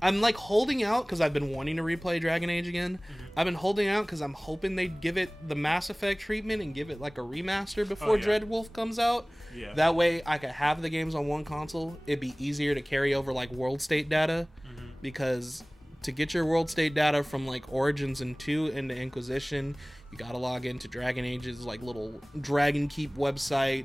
I'm like holding out because I've been wanting to replay Dragon Age again. Mm-hmm. I've been holding out because I'm hoping they'd give it the Mass Effect treatment and give it like a remaster before Oh, yeah. Dreadwolf comes out. Yeah. That way I could have the games on one console. It'd be easier to carry over like world state data Mm-hmm. because to get your world state data from like Origins and 2 into Inquisition, you got to log into Dragon Age's like little Dragon Keep website.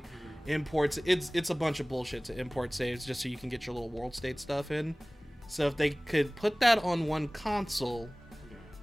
Mm-hmm. Imports it's it's a bunch of bullshit to import saves just so you can get your little world state stuff in. So if they could put that on one console,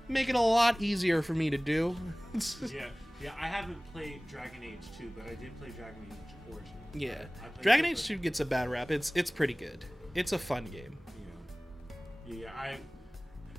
make it a lot easier for me to do. yeah, yeah. I haven't played Dragon Age 2, but I did play Dragon Age Origins. yeah. Dragon Age 2 gets a bad rap. It's it's pretty good. It's a fun game. Yeah. Yeah, I.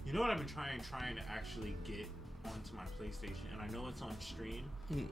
You know what I've been trying, trying to actually get onto my PlayStation, and I know it's on stream. Hmm.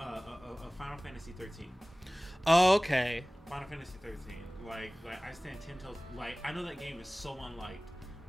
Uh, uh, uh, uh, Final Fantasy 13. Oh, okay. Final Fantasy 13. Like, like I stand ten toes. Like, I know that game is so unliked.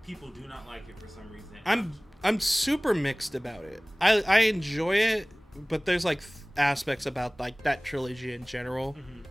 People do not like it for some reason. I'm I'm super mixed about it. I I enjoy it, but there's like th- aspects about like that trilogy in general. Mhm.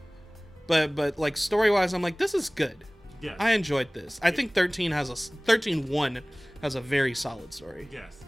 But but like story wise, I'm like this is good. Yes. I enjoyed this. I think 13 has a 13 1 has a very solid story. yes.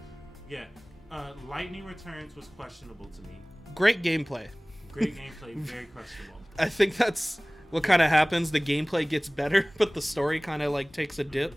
Yeah. Uh, Lightning Returns was questionable to me. Great gameplay. Great gameplay, very questionable. I think that's what kind of happens. The gameplay gets better, but the story kind of like takes a dip.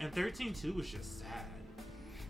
And 13 2 was just sad.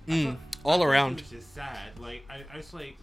Mm, I all around. It was just sad. Like I, I was like,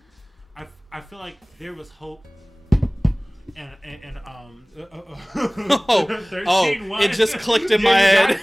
I, I feel like there was hope. And and, and um. uh, uh, uh, Oh, 13 oh, one. it just clicked in my head.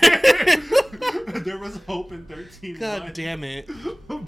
there was hope in 13 God damn it.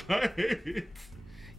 but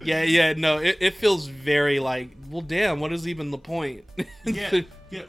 Yeah, yeah, no, it, it feels very like, well, damn, what is even the point? yeah, yeah.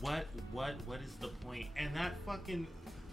What what what is the point? And that fucking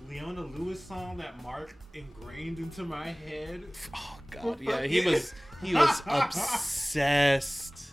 Leona Lewis song that Mark ingrained into my head. oh god, yeah, he was he was obsessed.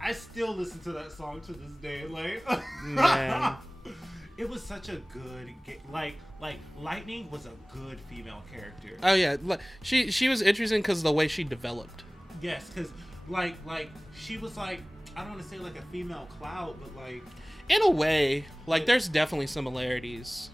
I still listen to that song to this day. Like, Man. it was such a good, ga- like, like Lightning was a good female character. Oh yeah, she she was interesting because the way she developed. yes, because like, like she was like, I don't want to say like a female Cloud, but like, In a way, like there's definitely similarities.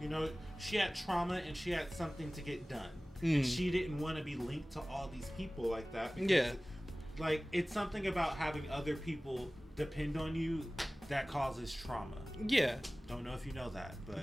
you know, she had trauma and she had something to get done, Mm. and she didn't want to be linked to all these people like that. Because, Yeah. like it's something about having other people depend on you that causes trauma. Yeah, Don't know if you know that, but.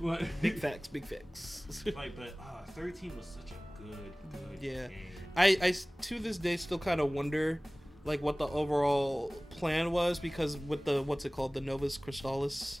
What? big facts, big facts. like, but uh, 13 was such a good, good Yeah. game. I to this day still kind of wonder like what the overall plan was because with the what's it called the Nova Crystallis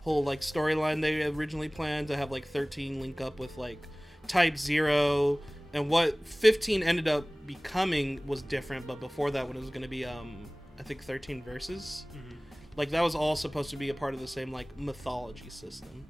whole like storyline they originally planned to have like 13 link up with like Type 0 and what 15 ended up becoming was different but before that when it was going to be um I think 13 Versus Mhm. Like that was all supposed to be a part of the same like mythology system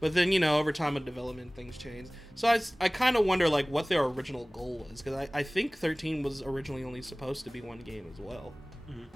but then you know over time of development things changed so I, I kind of wonder like what their original goal was because I, I think 13 was originally only supposed to be one game as well Mhm.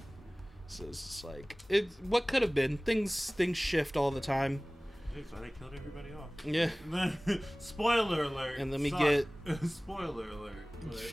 so it's just like it what could have been things things shift all the time That's why they killed everybody off. yeah Spoiler alert. And let me Suck. Spoiler alert.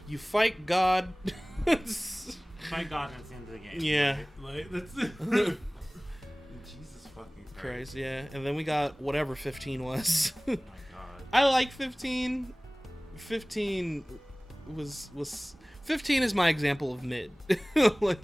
You fight god fight God, that's the end of the game. Yeah. Like, like that's. Christ. Yeah and then we got whatever 15 was Oh my God. I like 15. 15 was was 15 is my example of mid. like,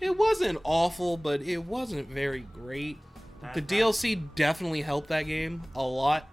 it wasn't awful, but it wasn't very great. That- The that- DLC definitely helped that game a lot.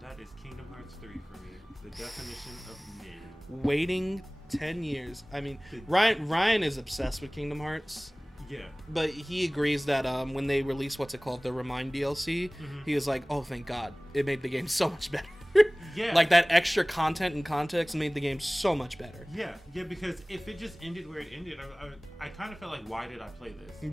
That is Kingdom Hearts 3 for me. The definition of mid. Waiting 10 years. I mean, Ryan Ryan is obsessed with Kingdom Hearts, Yeah. but he agrees that um, when they released what's it called, the Re Mind DLC, Mhm. he was like, "Oh, thank God, it made the game so much better." Yeah. like that extra content and context made the game so much better. Yeah, yeah, because if it just ended where it ended, I, I, I kind of felt like, why did I play this?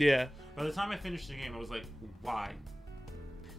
Yeah, By the time I finished the game, I was like, why?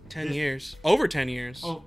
10 This- years, over 10 years. Oh,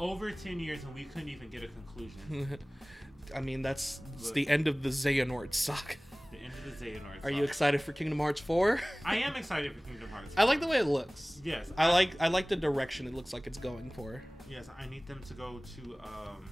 over 10 years and we couldn't even get a conclusion. I mean, that's it's Look. the end of the Xehanort saga. The end of the Xehanort. Are you excited for Kingdom Hearts 4? I am excited for Kingdom Hearts. I like the way it looks. Yes. I like I like the direction it looks like it's going for. Yes, I need them to go to um,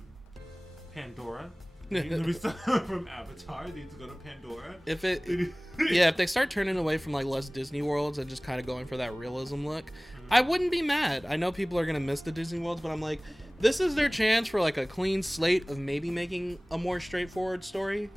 Pandora. They need to start from Avatar. They need to go to Pandora. If it yeah, if they start turning away from like less Disney worlds and just kind of going for that realism look, I wouldn't be mad. I know people are gonna miss the Disney worlds, but I'm like, this is their chance for like a clean slate of maybe making a more straightforward story.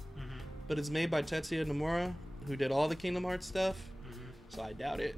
But it's made by Tetsuya Nomura, who did all the Kingdom Hearts stuff. mhm. So I doubt it.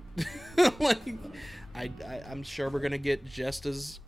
like, I, I I'm sure we're gonna get just as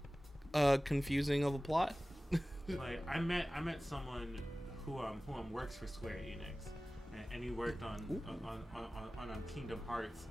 uh, confusing of a plot. like I met I met someone who um who um works for Square Enix, and, and he worked on on on, on, on um, Kingdom Hearts,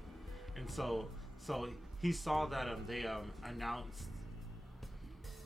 and so so he saw that um they um announced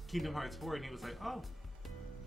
Kingdom Hearts 4, and he was like, oh.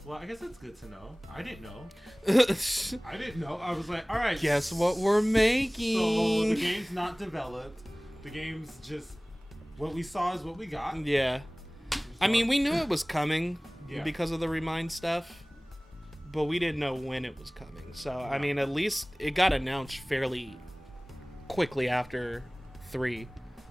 Well, I guess that's good to know. I didn't know. I didn't know. I was like, all right. Guess what we're making? So the game's not developed. The game's just what we saw is what we got. yeah. I mean, we knew it was coming Yeah. because of the Re Mind stuff, but we didn't know when it was coming. So I mean, at least it got announced fairly quickly after three.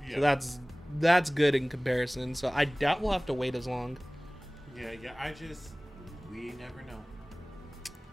Yeah. So that's that's good in comparison. So I doubt we'll have to wait as long. yeah, yeah. I just we never know.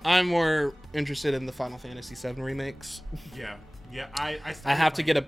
I'm more interested in the Final Fantasy VII remakes. Yeah, yeah. I I, I have to get a.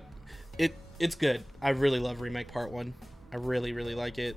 It it's good. I really love remake part one. I really really like it.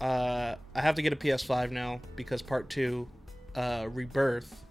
Uh, I have to get a PS5 now because part two, uh, Rebirth,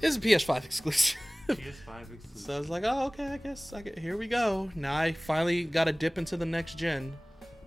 is a PS5 exclusive. PS5 exclusive. so I was like, oh okay, I guess I get, here we go. Now I finally got to dip into the next gen.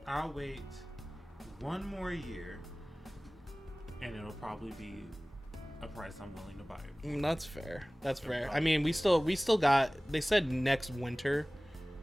I'll wait one more year, and it'll probably be a price I'm willing to buy it. Mm, that's fair. That's fair. I mean, we still we still got. They said next winter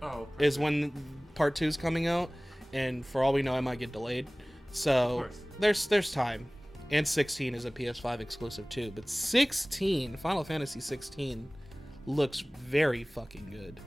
Oh, is when part two's coming out, and for all we know, I might get delayed. So there's there's time. And 16 is a PS5 exclusive too, but 16, Final Fantasy 16, looks very fucking good.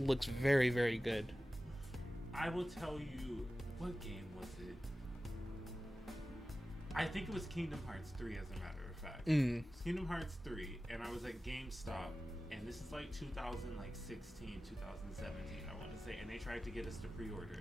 Looks very very good. I will tell you what game was it. I think it was Kingdom Hearts 3, as a matter of fact. Mm. Kingdom Hearts 3, and I was at GameStop, and this is like 2016, 2017, I want to say, and they tried to get us to pre-order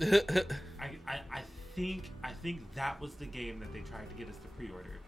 it. I, I, I think I think that was the game that they tried to get us to pre-order,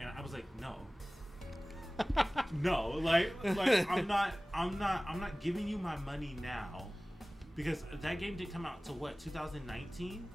and I was like, no, no, like like I'm not I'm not I'm not giving you my money now, because that game did come out to what 2019,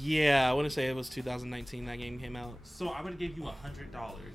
yeah, I want to say it was 2019 that game came out, so I would have gave you a hundred dollars,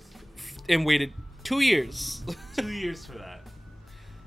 and waited two years. two years for that.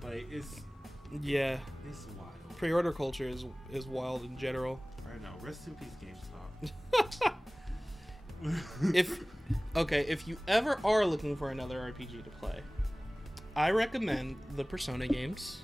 Like it's yeah, it's wild. pre-order culture is is wild in general. I know. Rest in peace, GameStop. if okay, if you ever are looking for another RPG to play, I recommend the Persona games.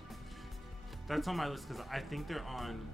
That's on my list because I think they're on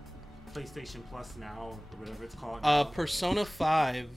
PlayStation Plus now or whatever it's called. Uh. Persona Five,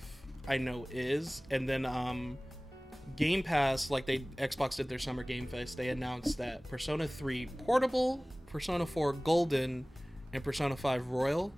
I know is, and then um, Game Pass, like they Xbox did their summer game fest, they announced that Persona Three Portable, Persona Four Golden, and Persona Five Royal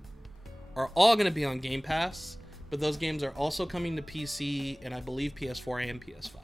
are all going to be on Game Pass. But those games are also coming to PC and I believe PS4 and PS5.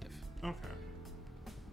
okay.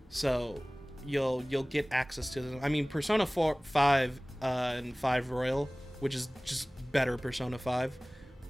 So you'll you'll get access to them. I mean, Persona 4, 5 uh, and 5 Royal, which is just better Persona 5,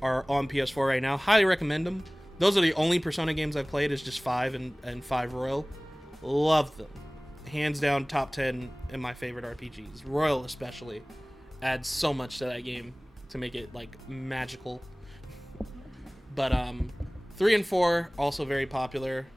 are on PS4 right now. Highly recommend them. Those are the only Persona games I've played is just 5 and, and 5 Royal. Love them. Hands down top 10 in my favorite RPGs. Royal especially adds so much to that game to make it like magical. But um 3 and 4 also very popular.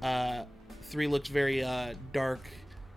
Uh three looks very uh, dark,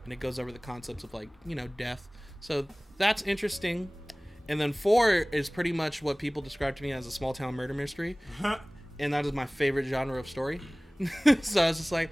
and it goes over the concepts of like you know death. So that's interesting. And then four is pretty much what people describe to me as a small town murder mystery, and that is my favorite genre of story. so I was just like,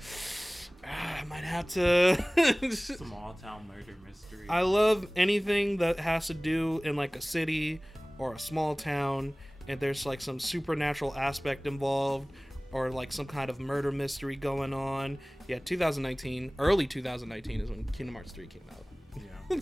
ah, I might have to. Small town murder mystery. I love anything that has to do in like a city or a small town, and there's like some supernatural aspect involved, or like some kind of murder mystery going on. Yeah, 2019, early 2019 is when Kingdom Hearts 3 came out. yeah.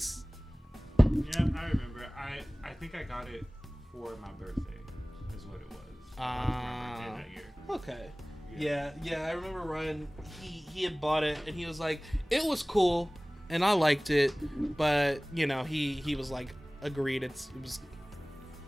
Yeah, I remember. I I think I got it for my birthday. Is what it was. It was my birthday Ah. that year. Okay. Yeah, yeah, I remember Ryan. He he had bought it, and he was like, it was cool, and I liked it, but you know, he he was like, agreed. It's it was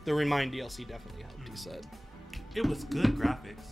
the Re Mind DLC definitely helped. He said, It was good graphics.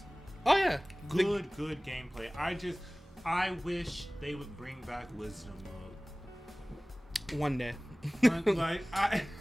oh yeah, The- Good, good gameplay. I just, I wish they would bring back Wisdom Mode. one day. like I,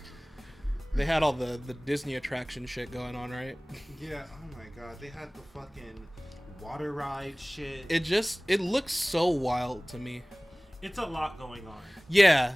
They had all the the Disney attraction shit going on, right? yeah. Oh my god, they had the fucking water ride shit. It just it looks so wild to me. it's a lot going on. Yeah,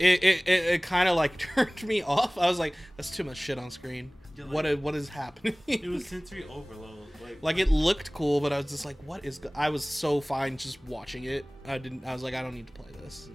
it it, it, it kind of like turned me off. I was like, that's too much shit on screen. Yeah, like, what what is happening? It was sensory overload. Like, like it looked cool, but I was just like, what is? Go-? I was so fine just watching it. I didn't. I was like, I don't need to play this.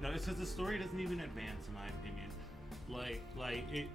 no, it's because the story doesn't even advance, in my. Like, like it,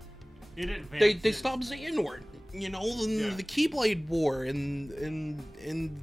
it advances. They they stopped Xehanort, you know, and Yeah. the Keyblade War and and and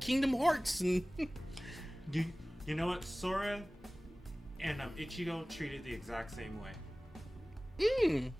Kingdom Hearts and You, you know what? Sora and um, Ichigo treated the exact same way. mm,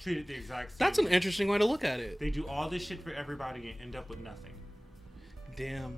Treated the exact same. that's an way. interesting way to look at it. They do all this shit for everybody and end up with nothing. Damn.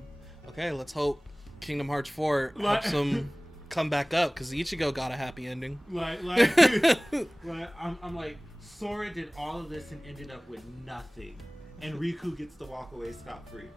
Okay, let's hope Kingdom Hearts 4 Like- helps them come back up because Ichigo got a happy ending. Like, like, like I'm, I'm like, Sora did all of this and ended up with nothing, and Riku gets to walk away scot free.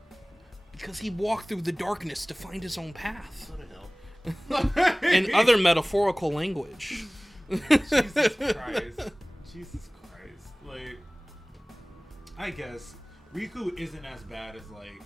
Because he walked through the darkness to find his own path. What the hell? In other metaphorical language. Jesus Christ. Jesus Christ. Like, I guess Riku isn't as bad as like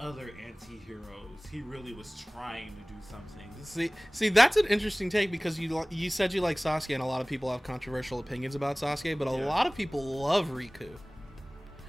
other anti-heroes. He really was trying to do something. See, see, that's an interesting take because you you said you like Sasuke, and a lot of people have controversial opinions about Sasuke, but a Yeah. lot of people love Riku.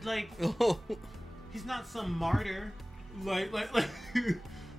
Like, he's not some martyr. Like, like, like,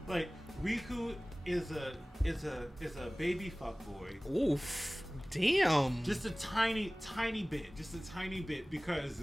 like Riku is a is a is a baby fuck boy. Oof, damn. Just a tiny, tiny bit. Just a tiny bit because.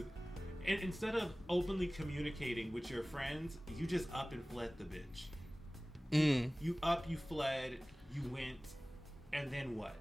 And instead of openly communicating with your friends, you just up and fled the bitch. Mm. You up, you fled, you went, and then what?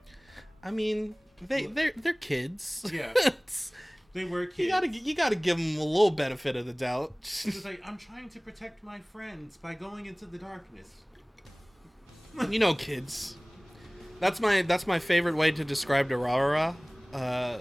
I mean, they they're they're kids. Yeah. They were kids. you gotta you gotta give them a little benefit of the doubt. It's like I'm trying to protect my friends by going into the darkness. you know, kids. That's my that's my favorite way to describe Durarara, uh,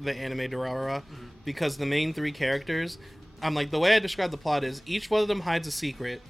the anime Durarara, because the main three characters, I'm like the way I describe the plot is each one of them hides a secret.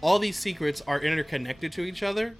All these secrets are interconnected to each other,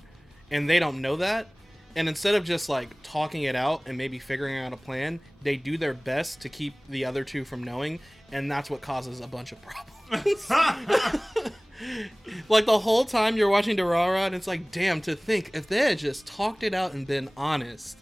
and they don't know that. And instead of just like talking it out and maybe figuring out a plan, they do their best to keep the other two from knowing, and that's what causes a bunch of problems. like the whole time you're watching Durara, and it's like, damn, to think if they had just talked it out and been honest,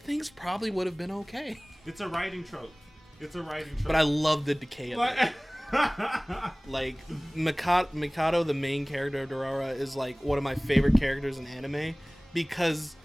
things probably would have been okay. It's a writing trope. It's a writing trope. But I love the decay of it. Like Mikado, Mikado, the main character of Dorara, is like one of my favorite characters in anime because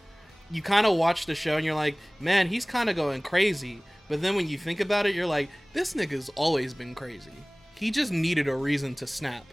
you kind of watch the show and you're like, man, he's kind of going crazy. But then when you think about it, you're like, this nigga's always been crazy. He just needed a reason to snap.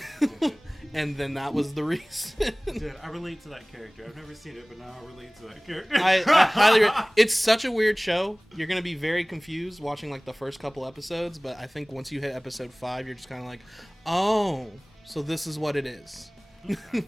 and then that was the reason. Dude, I relate to that character. I've never seen it, but now I relate to that character. I, I highly. Re- it's such a weird show. You're gonna be very confused watching like the first couple episodes, but I think once you hit episode five, you're just kind of like, oh, so this is what it is. okay,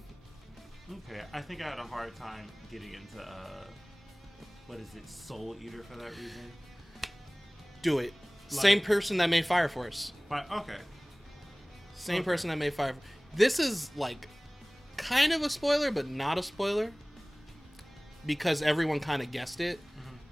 I think I had a hard time getting into uh, what is it, Soul Eater for that reason. Do it. Like- Same person that made Fire Force. But okay, Same Okay. person that made Fire. This is like kind of a spoiler, but not a spoiler because everyone kind of guessed it.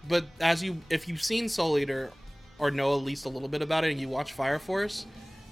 But as you, if you've seen Soul Eater or know at least a little bit about it, and you watch Fire Force,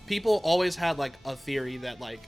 people always had like a theory that like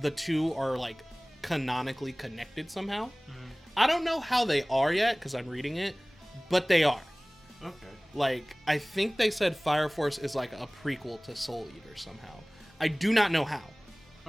the two are like canonically connected somehow. Mm-hmm. I don't know how they are yet because I'm reading it, but they are. Okay. Like I think they said Fire Force is like a prequel to Soul Eater somehow. I do not know how,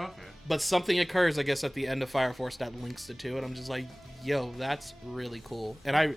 Okay. but something occurs I guess at the end of Fire Force that links the two, and I'm just like, yo, that's really cool. And I,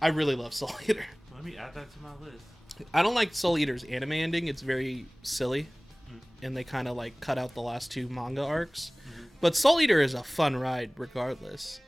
I really love Soul Eater. Let me add that to my list. I don't like Soul Eater's anime ending. It's very silly, mm-hmm. and they kind of like cut out the last two manga arcs. Mm-hmm. But Soul Eater is a fun ride regardless.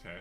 Okay.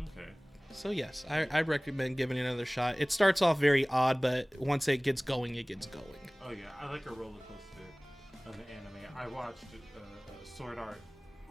Okay. So yes, I, I recommend giving it another shot. It starts off very odd, but once it gets going, it gets going. Oh yeah, I like a roller coaster of an anime. I watched uh, uh, Sword Art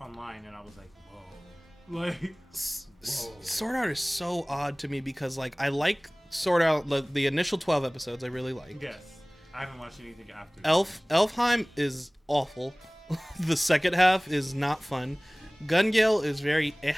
online, and I was like, whoa, like, Whoa. Sword Art is so odd to me because like I like Sword Art the, the initial 12 episodes I really like. yes, I haven't watched anything after. Elf Elfheim is awful. the second half is not fun. Gun Gale is very eh.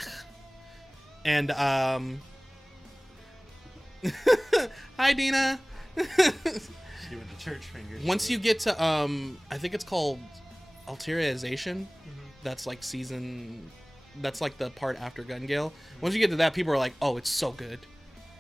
And um Hi Dina. She's giving the church fingers. Once you get to um I think it's called Alicization. Mm-hmm. That's like season that's like the part after Gun Gale. Once you get to that people are like, "Oh, it's so good."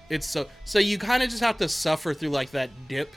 It's so so you kind of just have to suffer through like that dip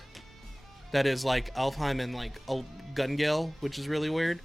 that is like Elfheim and like El- Gun Gale, which is really weird.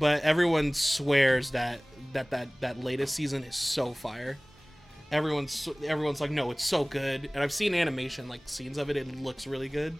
But everyone swears that that that that latest season is so fire. Everyone's everyone's like, "No, it's so good." And I've seen animation like scenes of it. It looks really good.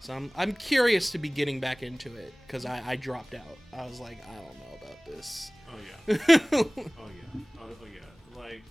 So I'm, I'm curious to be getting back into it because I, I dropped out. I was like, I don't know about this. Oh yeah. Oh yeah. Oh, oh yeah. Like,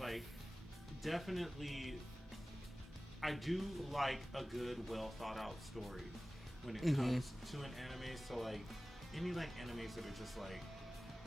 like, definitely. I do like a good, well thought out story when it Mhm. comes to an anime. So like, any like animes that are just like,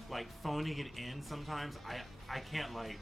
like phoning it in. Sometimes I I can't like.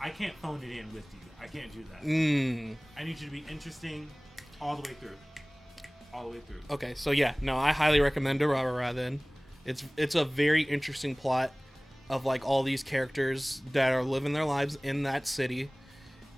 I can't phone it in with you. I can't do that. Mm. I need you to be interesting all the way through. All the way through. Okay, so yeah, no, I highly recommend Durarara then. It's it's a very interesting plot of like all these characters that are living their lives in that city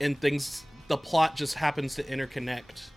and things the plot just happens to interconnect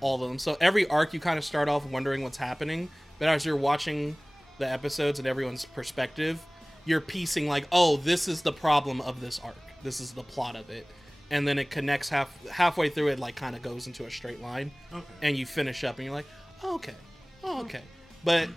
all of them. So every arc you kind of start off wondering what's happening, but as you're watching the episodes and everyone's perspective, you're piecing like, "Oh, this is the problem of this arc. This is the plot of it." And then it connects half halfway through it like kind of goes into a straight line Okay. and you finish up and you're like, oh, okay, oh, okay. But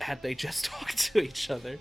had they just talked to each other,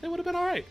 they would have been all right.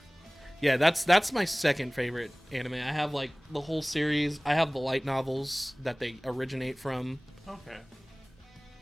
Yeah, that's that's my second favorite anime. I have like the whole series. I have the light novels that they originate from. okay.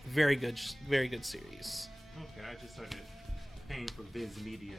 Very good, very good series. Okay. I just started paying for Viz Media.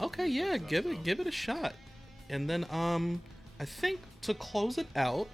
Okay, yeah, give it give it a shot. And then um I think to close it out,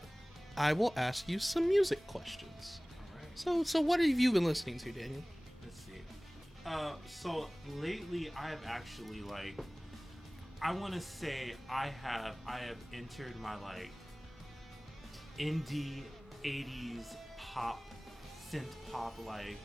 I will ask you some music questions. Right. So so what have you been listening to, Daniel? Let's see. Uh, so lately, I have actually like, I want to say I have I have entered my like indie '80s pop, synth pop like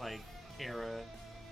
like era.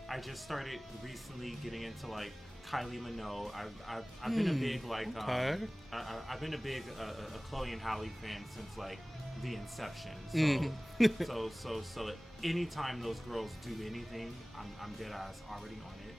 I just started recently getting into like Kylie Minogue. I've I've, I've been a Hmm, big like okay. um, I, I, I've been a big uh, a Chloe and Halle fan since like the inception. So Mhm. so so so anytime those girls do anything, I'm I'm dead ass already on it.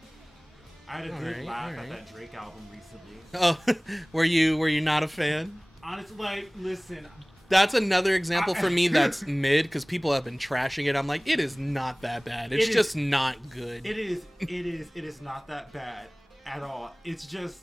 I had a good Alright, laugh alright. at that Drake album recently. Oh, were you were you not a fan? Honestly, like listen, That's another example I- for me that's mid because people have been trashing it. I'm like, it is not that bad. It's It is- just not good. it is it is it is not that bad at all. It's just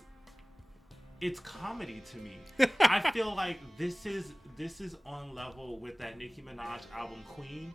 it's comedy to me. I feel like this is this is on level with that Nicki Minaj album Queen,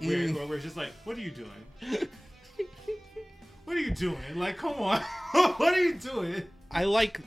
where, Mm. where we're just like, what are you doing? what are you doing? Like, come on, what are you doing? I like.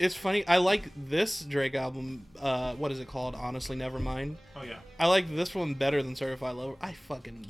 It's funny. I like this Drake album. Uh, what is it called? Honestly, never mind. Oh yeah, I like this one better than Certified Lover. I fucking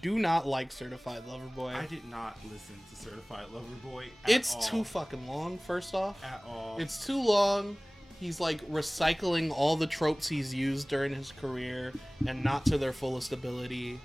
do not like Certified Lover Boy. I did not listen to Certified Lover Boy. At It's all, too fucking long. First off, at all. It's too long. He's like recycling all the tropes he's used during his career and not to their fullest ability.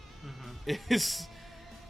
Mhm. Is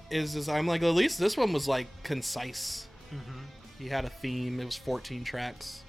is just, I'm like at least this one was like concise. Mhm. He had a theme. It was 14 tracks.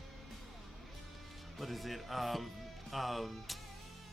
what is it? Um, um,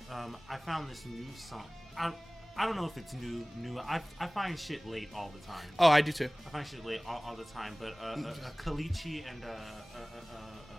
um, I found this new song. I, I don't know if it's new. New. I, I find shit late all the time. Oh, I do too. I find shit late all, all the time. But uh, uh, uh, Kalichi and uh, uh, uh,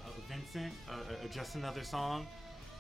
uh, Vincent, just another song,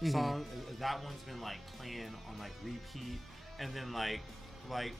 Mhm. song. uh, That one's been like playing on like repeat, and then like like.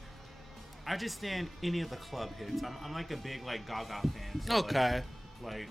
I just stand any of the club hits. I'm, I'm like a big like Gaga fan. so, like, Okay. like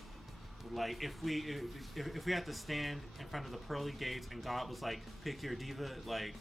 like if we if, if we had to stand in front of the pearly gates and God was like pick your diva like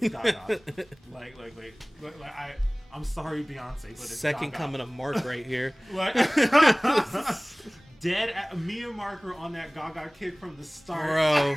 it's Gaga like like like like, like I I'm sorry Beyonce but it's Second Gaga. coming of Mark right here. like dead at, me and Mark were on that Gaga kick from the start Bro.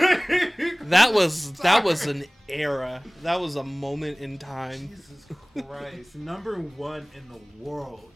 That was that was an era. That was a moment in time. Jesus Christ number one in the world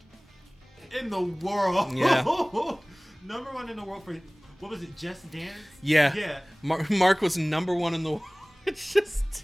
in the world Yeah. number one in the world for what was it Just Dance Yeah. yeah Mark, Mark was number one in the world. It's just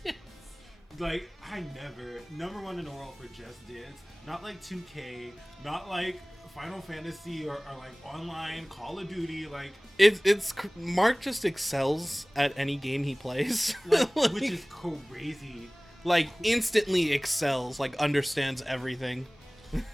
like I never number one in the world for Just Dance. Not like 2K, not like Final Fantasy or, or like online Call of Duty, like, it's it's Mark just excels at any game he plays. like like, which is crazy. like instantly excels, like understands everything.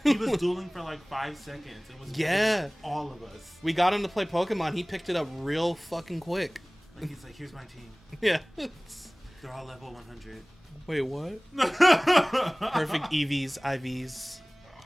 He was dueling for like five seconds and was Yeah. all of us. We got him to play Pokemon. He picked it up real fucking quick. Like he's like, here's my team. Yeah. They're all level 100. Wait, what? Perfect EVs, IVs.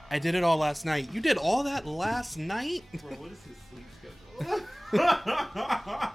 I did it all last night. You did all that last night? Bro, what is his sleep schedule?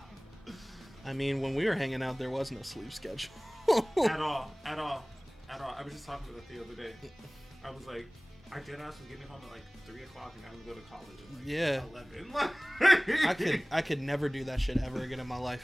I mean, when we were hanging out, there was no sleep schedule. at all, at all, at all. I was just talking about it the other day. I was like, I did ask him getting home at like three o'clock and having to go to college at like Yeah. eleven. I could I could never do that shit ever again in my life.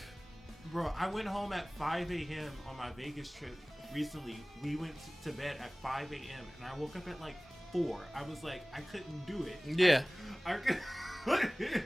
Bro, I went home at 5 a.m. on my Vegas trip recently. We went to bed at 5 a.m. and I woke up at like 4. I was like, I couldn't do it. Yeah. I, could,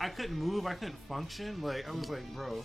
I couldn't move. I couldn't function. Like, I was like, bro.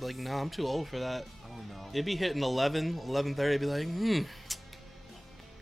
Like, no, I'm too old for that. Oh no. It'd be hitting 11, 11.30, I'd be like, hmm,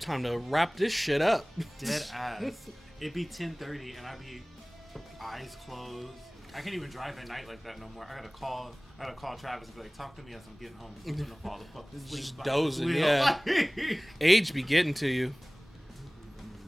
time to wrap this shit up. Dead ass. It'd be 10:30 and I'd be eyes closed. I can't even drive at night like that no more. I gotta call. I gotta call Travis and be like, talk to me as I'm getting home. I'm gonna fall the fuck asleep. Just dozing, wheel." yeah. Age be getting to you.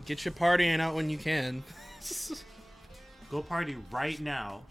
Get your partying out when you can. Go party right now.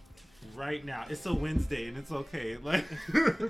Right now. It's a Wednesday and it's okay. Like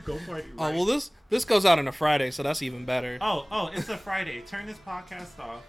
go party Oh well, this this goes out on a Friday, so that's even better. Oh, oh, it's a Friday. Turn this podcast off.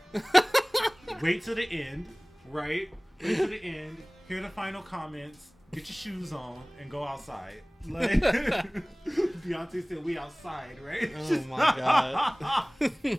Wait till the end, right? Wait till the end. Hear the final comments. Get your shoes on and go outside. Like Beyonce said, "We outside, right?" Oh my god.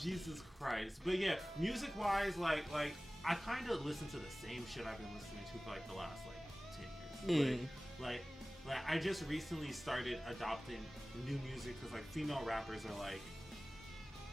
Jesus Christ. But yeah, music wise, like like I kind of listen to the same shit I've been listening to for like the last like ten years. Mm. Like, like like I just recently started adopting new music because like female rappers are like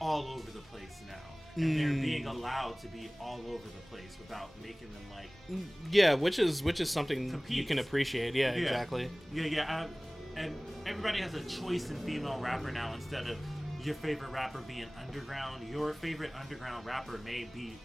all over the place now, and they're Mm. being allowed to be all over the place without making them like yeah, which is which is something you can appreciate. Yeah, Yeah. exactly. Yeah, yeah, I, and everybody has a choice in female rapper now instead of your favorite rapper being underground. Your favorite underground rapper may be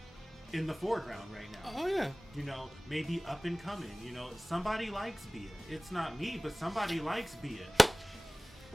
in the foreground right now. Oh yeah. You know, maybe up and coming. You know, somebody likes Bia. It's not me, but somebody likes Bia.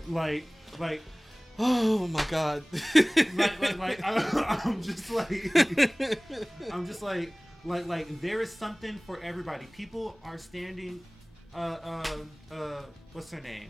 Like, like, Oh my god. like, like, like I, I'm just like, I'm just like, like, like, there is something for everybody. People are standing. Uh, uh, uh, what's her name?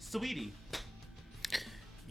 Saweetie.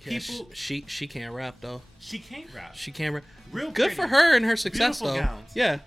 Yeah, people- she she can't rap though. She can't rap. She can't rap. Real Good for her and her success Beautiful though. gowns. Yeah.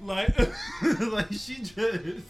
Like, like she just.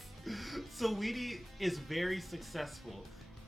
Saweetie is very successful,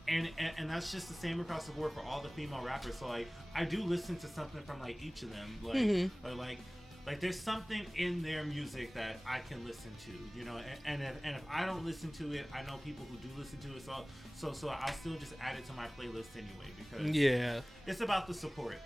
and, and and that's just the same across the board for all the female rappers. So like, I do listen to something from like each of them. Like, Mhm. or, like, like there's something in their music that I can listen to. You know, and, and if and if I don't listen to it, I know people who do listen to it. So so so I'll still just add it to my playlist anyway because Yeah. it's about the support.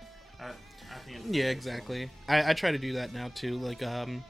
At, at the end. Of the Yeah, exactly. I, I try to do that now too. Like, um,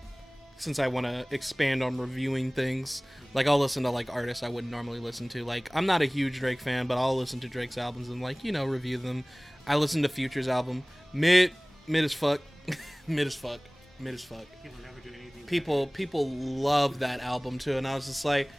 since I want to expand on reviewing things, like I'll listen to like artists I wouldn't normally listen to. Like, I'm not a huge Drake fan, but I'll listen to Drake's albums and like you know review them. I listened to Future's album, mid mid as fuck, mid as fuck, mid as fuck. People never do anything. People people love that album too, and I was just like,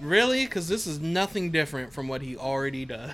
really? Because this is nothing different from what he already does.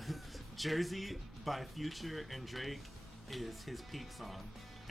Jersey by Future and Drake is his peak song,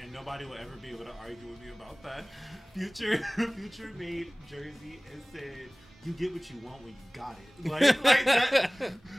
and nobody will ever be able to argue with me about that. Future, Future made Jersey and said, "You get what you want when you got it." Like, like that.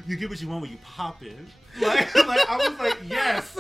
You get what you want when you pop it. Like, like I was like, yes,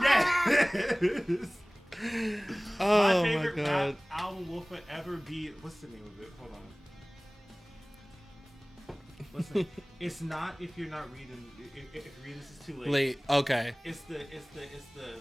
yes. Oh my my, favorite god. rap album will forever be. What's the name of it? Hold on. Listen, it's not if you're not reading. If, if reading this is too late. Late. Okay. It's the it's the it's the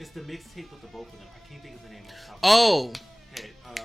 it's the mixtape with the both of them. I can't think of the name. Off the Oh, head. uh,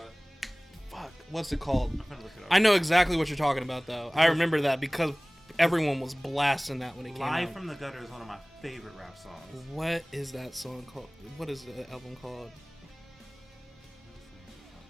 fuck. What's it called? I'm gonna look it up. I know exactly what you're talking about, though. I remember that because everyone was blasting that when it came out. Live from the Gutter is one of my favorite rap songs. What is that song called? What is the album called?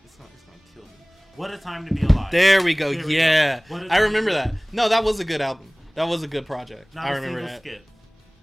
It's gonna, it's gonna kill me. What a time to be alive. There we go. There we yeah, go. I remember that. No, that was a good album. That was a good project. Not I remember that. skip.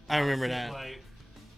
I remember that. Like,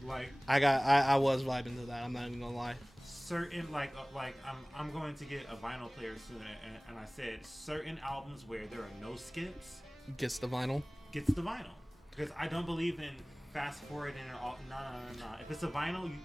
like I got. I, I was vibing to that. I'm not even gonna lie. certain like uh, like I'm I'm going to get a vinyl player soon, and, and I said certain albums where there are no skips Gets the vinyl. gets the vinyl because I don't believe in fast forwarding and all. No, no, no, no. If it's a vinyl, you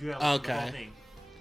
you have the Okay. whole thing,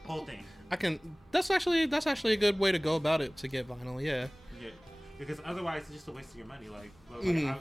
whole thing. I can. That's actually. That's actually a good way to go about it to get vinyl. Yeah. Yeah, because otherwise it's just a waste of your money. Like, like Mhm. I,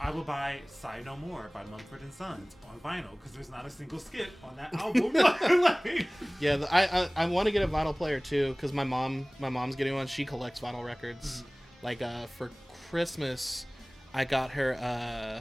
I will buy "Sigh No More" by Mumford and Sons on vinyl because there's not a single skip on that album. like, Yeah, the, I I, I want to get a vinyl player too because my mom my mom's getting one. She collects vinyl records. Like uh for Christmas, I got her uh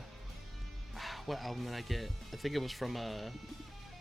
what album did I get? I think it was from uh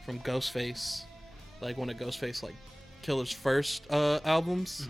from Ghostface, like one of Ghostface like Killah's first uh albums.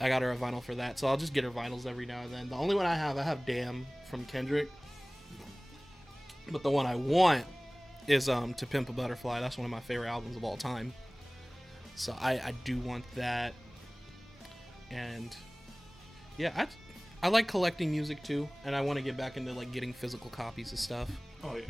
I got her a vinyl for that, so I'll just get her vinyls every now and then. The only one I have, I have "Damn" from Kendrick, but the one I want is um "To Pimp a Butterfly." That's one of my favorite albums of all time. So I I do want that, and yeah, I I like collecting music too, and I want to get back into like getting physical copies of stuff, oh yeah,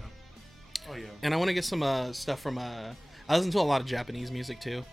oh yeah. and I want to get some uh stuff from uh I listen to a lot of Japanese music too,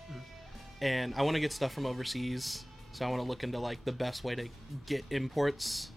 and I want to get stuff from overseas. So I want to look into like the best way to get imports,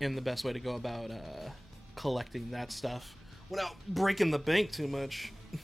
and the best way to go about uh collecting that stuff without breaking the bank too much.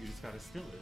You, just gotta steal it.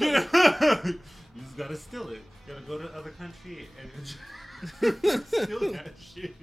you just gotta steal it. You gotta go to other country and steal that shit.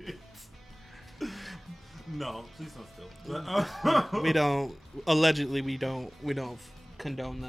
No, please don't steal. But, uh, we don't allegedly we don't we don't condone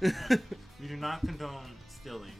that we do not condone stealing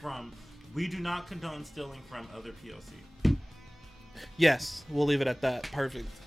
from. We do not condone stealing from other POC. yes we'll leave it at that perfect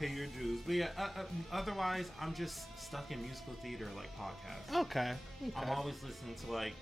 Pay your dues. But yeah, uh, uh, otherwise, I'm just stuck in musical theater like podcasts. okay, I'm always listening to like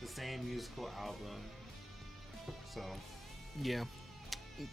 the same musical album. So yeah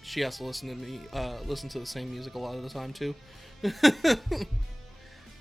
she has to listen to me uh listen to the same music a lot of the time too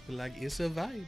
like it's a vibe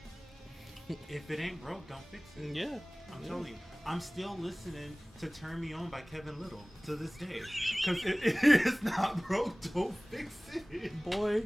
if it ain't broke, don't fix it. Mm, yeah I'm yeah. telling you, I'm still listening to "Turn Me On" by Kevin Lyttle to this day. Because it, it is not broke, don't fix it. boy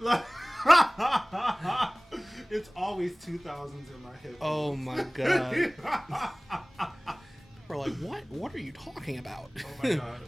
Like, it's always 2000s in my head. oh my god we're like what what are you talking about Oh my god.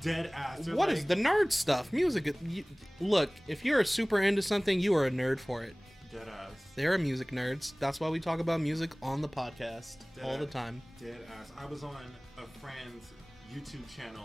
Dead ass. What is like, the nerd stuff? Music. You, look, if you're super into something, you are a nerd for it. Dead ass. They're music nerds. That's why we talk about music on the podcast all the time. Dead ass. I was on a friend's YouTube channel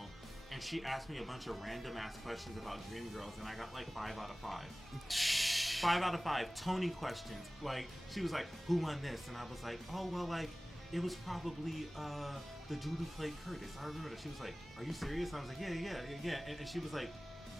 and she asked me a bunch of random ass questions about Dreamgirls and I got like five out of five. Five out of five. Tony questions. Like she was like, "Who won this?" And I was like, "Oh well, like it was probably uh the dude who played Curtis." I remember that. She was like, "Are you serious?" I was like, "Yeah, yeah, yeah, yeah." And, and she was like,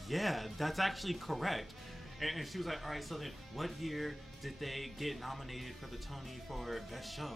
"Yeah, that's actually correct." And, and she was like, "All right, so then what year did they get nominated for the Tony for Best Show?"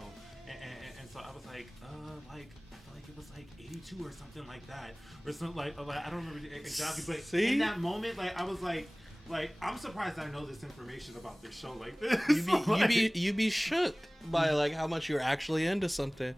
And, and, and so I was like, "Uh, like." I feel Like it was like 82 or something like that, or something like, like I don't remember exactly, but See? in that moment, like I was like, like I'm surprised I know this information about this show like this. You be, you be you be shook by like how much you're actually into something,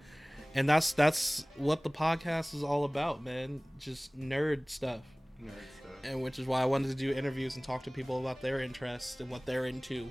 and that's that's what the podcast is all about, man. Just nerd stuff, nerd stuff. and which is why I wanted to do interviews and talk to people about their interests and what they're into.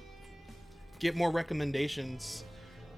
Get more recommendations.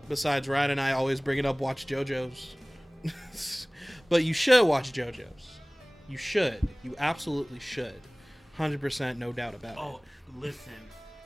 Besides Ryan and I always bringing up watch JoJo's, but you should watch JoJo's. You should. You absolutely should. hundred percent, no doubt about it. Oh, listen.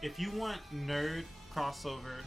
If you want nerd crossover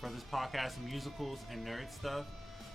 for this podcast, musicals and nerd stuff,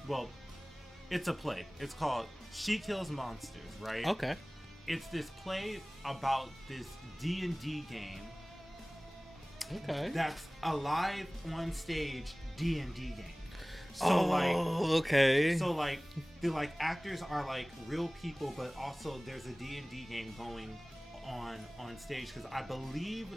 well, it's a play. It's called She Kills Monsters, right? Okay. It's this play about this D and D game Okay. that's a live on stage D and D game. So oh, like okay. So like the like actors are like real people, but also there's a D and D game going on on stage because I believe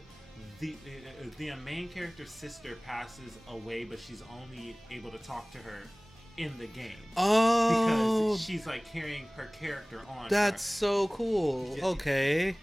the uh, the main character's sister passes away, but she's only able to talk to her in the game oh, because she's like carrying her character on. that's so cool. Yeah. Okay.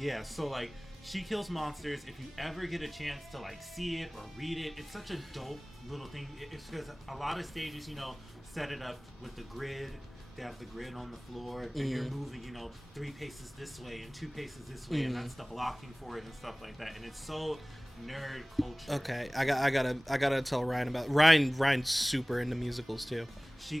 Yeah, so like she kills monsters. If you ever get a chance to like see it or read it, it's such a dope little thing. It's because a lot of stages, you know, set it up with the grid. They have the grid on the floor, and you're Mhm. moving, you know, three paces this way and two paces this way, and Mhm. that's the blocking for it and stuff like that. And it's so nerd culture. Okay. I got. I gotta. I gotta tell Ryan about Ryan. Ryan's super into musicals too. She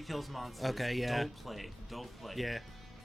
kills monsters. Okay, yeah. Dope play. Don't play. Yeah.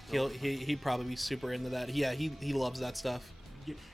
He'll he he'd probably be super into that. Yeah. He he loves that stuff.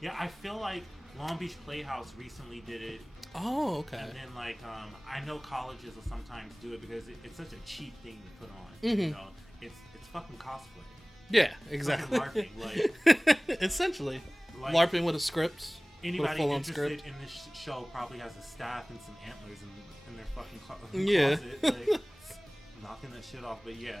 Yeah, I feel like Long Beach Playhouse recently did it Oh. Okay. And then, like, um, I know colleges will sometimes do it because it, it's such a cheap thing to put on. Mhm. You know, it's it's fucking cosplay. Yeah. Exactly. fucking LARPing. Essentially. Like, LARPing with a script. Anybody full-on interested script. in this show probably has a staff and some antlers in, in their fucking clo- Yeah. closet, like, knocking that shit off. But yeah,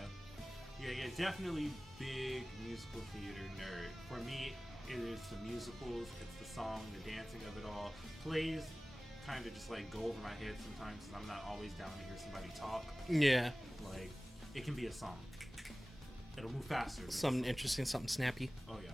yeah, yeah, definitely big musical theater nerd. For me, it is the musicals, it's the song, the dancing of it all. Plays kind of just like go over my head sometimes because I'm not always down to hear somebody talk. Yeah. Like, it can be a song. It'll move faster. Something interesting. Something snappy. Oh yeah.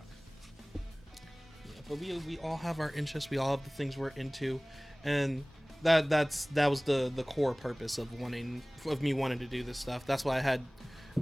Yeah, but we we all have our interests. We all have the things we're into, and that that's that was the the core purpose of wanting of me wanting to do this stuff. That's why I had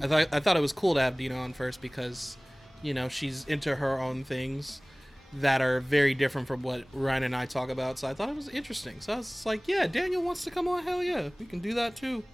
I thought I thought it was cool to have Dino on first because you know she's into her own things that are very different from what Ryan and I talk about. So I thought it was interesting. So I was like, yeah, Daniel wants to come on. Hell yeah, we can do that too.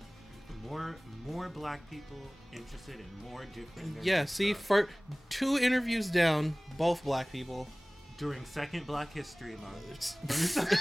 More more black people interested in more different. Yeah. See, stuff. for two interviews down, both black people. during Second Black History Month.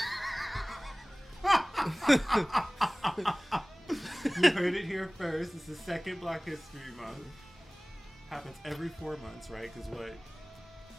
You heard it here first. It's the second Black History Month. Happens every four months, right? Because what?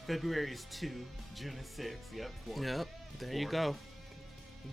February is two, June is six. Yep, four. Yep, there you go.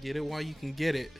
Get it while you can get it.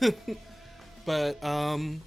but um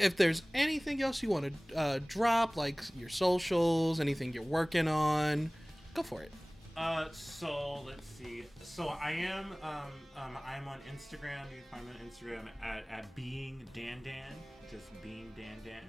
if there's anything else you want to uh, drop, like your socials, anything you're working on, go for it. Uh, so let's see. So I am, um, um, I am on Instagram. You can find me on Instagram at, at being Dan Dan, just being Dan Dan.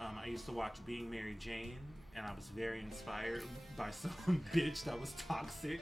Um, I used to watch Being Mary Jane, and I was very inspired by some bitch that was toxic,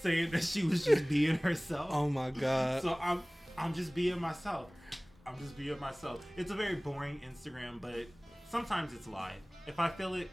saying that she was just being herself. Oh my god. So I'm, I'm just being myself. I'm just being myself. It's a very boring Instagram, but sometimes it's live. If I feel it,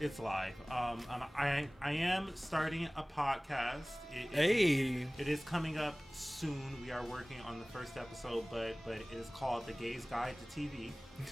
it's live. Um, um, I I am starting a podcast. It, it- hey. it is coming up soon. We are working on the first episode, but but it is called The Gays Guide to TV.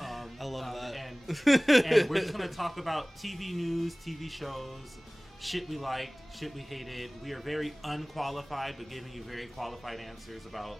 um, I love um, that. And, and we're just gonna talk about TV news, TV shows, shit we liked, shit we hated. We are very unqualified, but giving you very qualified answers about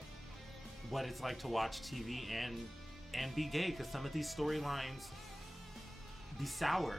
what it's like to watch TV and and be gay, because some of these storylines be sour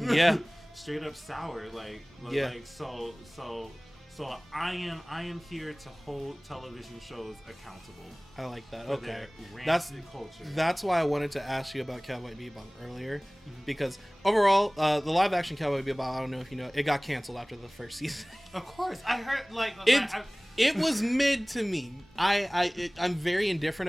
yeah. straight up sour like Yeah. like so so so i am i am here to hold television shows accountable I like that. Okay. That's culture that's why I wanted to ask you about Cowboy Bebop earlier Mm-hmm. because overall, uh, the live action Cowboy Bebop, I don't know if you know, it got canceled after the first season. of course i heard like it I, it was mid to me. I I it, I'm very indifferent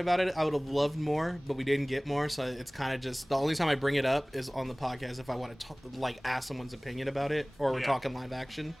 about it. I would have loved more, but we didn't get more. So it's kind of just the only time I bring it up is on the podcast if I want to like ask someone's opinion about it, or we're Yeah. talking live action.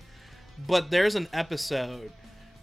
But there's an episode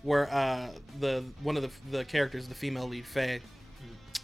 where uh the one of the the characters, the female lead Faye,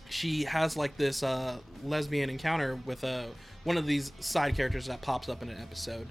she has like this uh lesbian encounter with uh one of these side characters that pops up in an episode.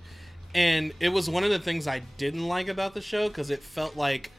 And it was one of the things I didn't like about the show because it felt like,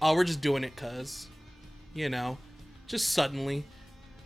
oh, we're just doing it cuz, you know, just suddenly.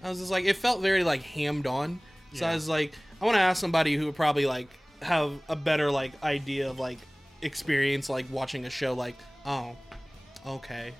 I was just like, it felt very like hammed on. So I was like, I want to ask somebody who would probably like have a better like idea of like experience like watching a show like oh okay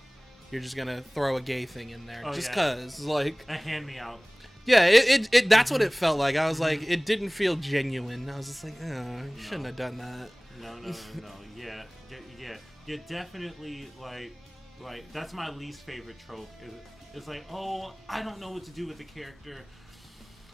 you're just gonna throw a gay thing in there Oh, just yeah. cause like A hand me out. yeah it, it, it that's what it Mm-hmm. felt like i was like it didn't feel genuine i was just like oh you shouldn't have done that No, no, no, no. Yeah, yeah, yeah. Yeah, definitely. Like, like that's my least favorite trope. Is it's like, oh, I don't know what to do with the character.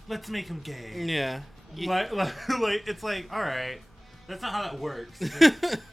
Let's make him gay. yeah Like, like, like, it's like, all right, that's not how that works.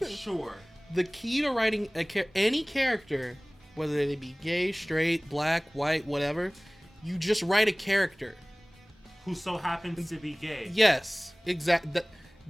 sure. the key to writing a char- any character, whether they be gay, straight, black, white, whatever, you just write a character. Who so happens to be gay? Yes, exactly.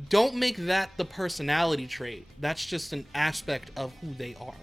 Don't make that the personality trait. That's just an aspect of who they are.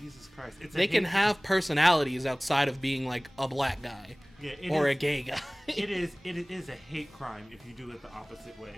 Jesus Christ. It's They can have personalities outside of being like a black guy yeah, or is- a gay guy. It is. It is a hate crime if you do it the opposite way.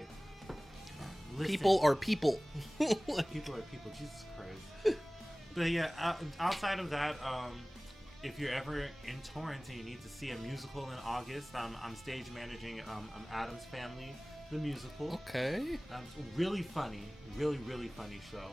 Listen, people are people. people are people. Jesus Christ. but yeah, outside of that, um, if you're ever in Torrance and you need to see a musical in August, um, I'm stage managing um, um, Addams Family, the musical. okay. Um, really funny, really really funny show.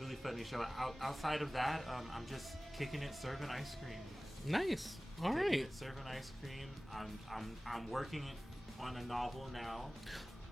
Really funny show. Out, outside of that, um, I'm just kicking it, serving ice cream. Nice. All Kicking right. it, serving ice cream. I'm I'm I'm working on a novel now.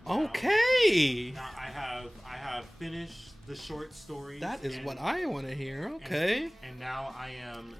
Okay. Now I have I have finished the short stories. That is and- what I want to hear. and- Okay. And, now I am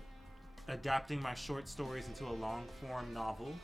adapting my short stories into a long form novel.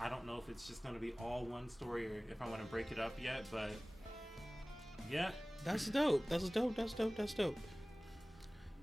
I don't know if it's just going to be all one story or if I want to break it up yet, but yeah. That's dope. That's dope. That's dope. That's dope.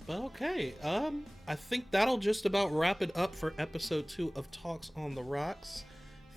But okay, um, I think that'll just about wrap it up for episode two of Talks on the Rocks.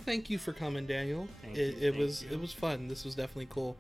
Thank you for coming, Daniel. Thank it you, it thank was you. it was fun. This was definitely cool,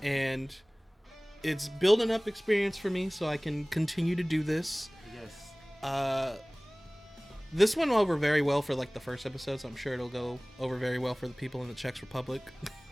and it's building up experience for me, so I can continue to do this. Yes. Uh, this went over very well for like the first episode, so I'm sure it'll go over very well for the people in the Czech Republic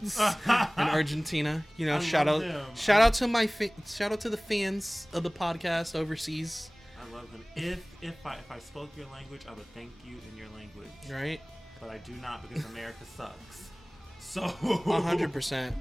and Argentina. You know, I shout out, them. shout out to my, fa- shout out to the fans of the podcast overseas, I love them. If if I if I spoke your language, I would thank you in your language. right? But I do not because America sucks. So hundred percent.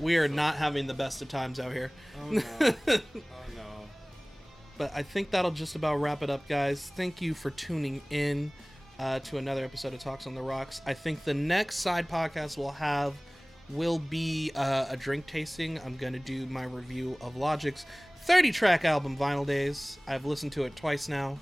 We are not having the best of times out here. Oh no. oh no. But I think that'll just about wrap it up, guys. Thank you for tuning in uh, to another episode of Talks on the Rocks. I think the next side podcast we'll have will be uh, a drink tasting. I'm going to do my review of Logic's 30 track album, Vinyl Days. I've listened to it twice now.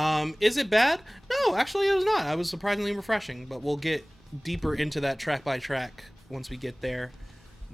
Um, is it bad? No, actually, it was not. I was surprisingly refreshing, but we'll get deeper into that track by track once we get there.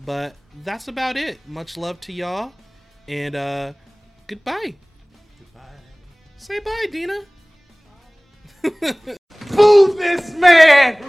But that's about it. Much love to y'all, and uh, goodbye. Goodbye. Say bye, Dina. Fool this man!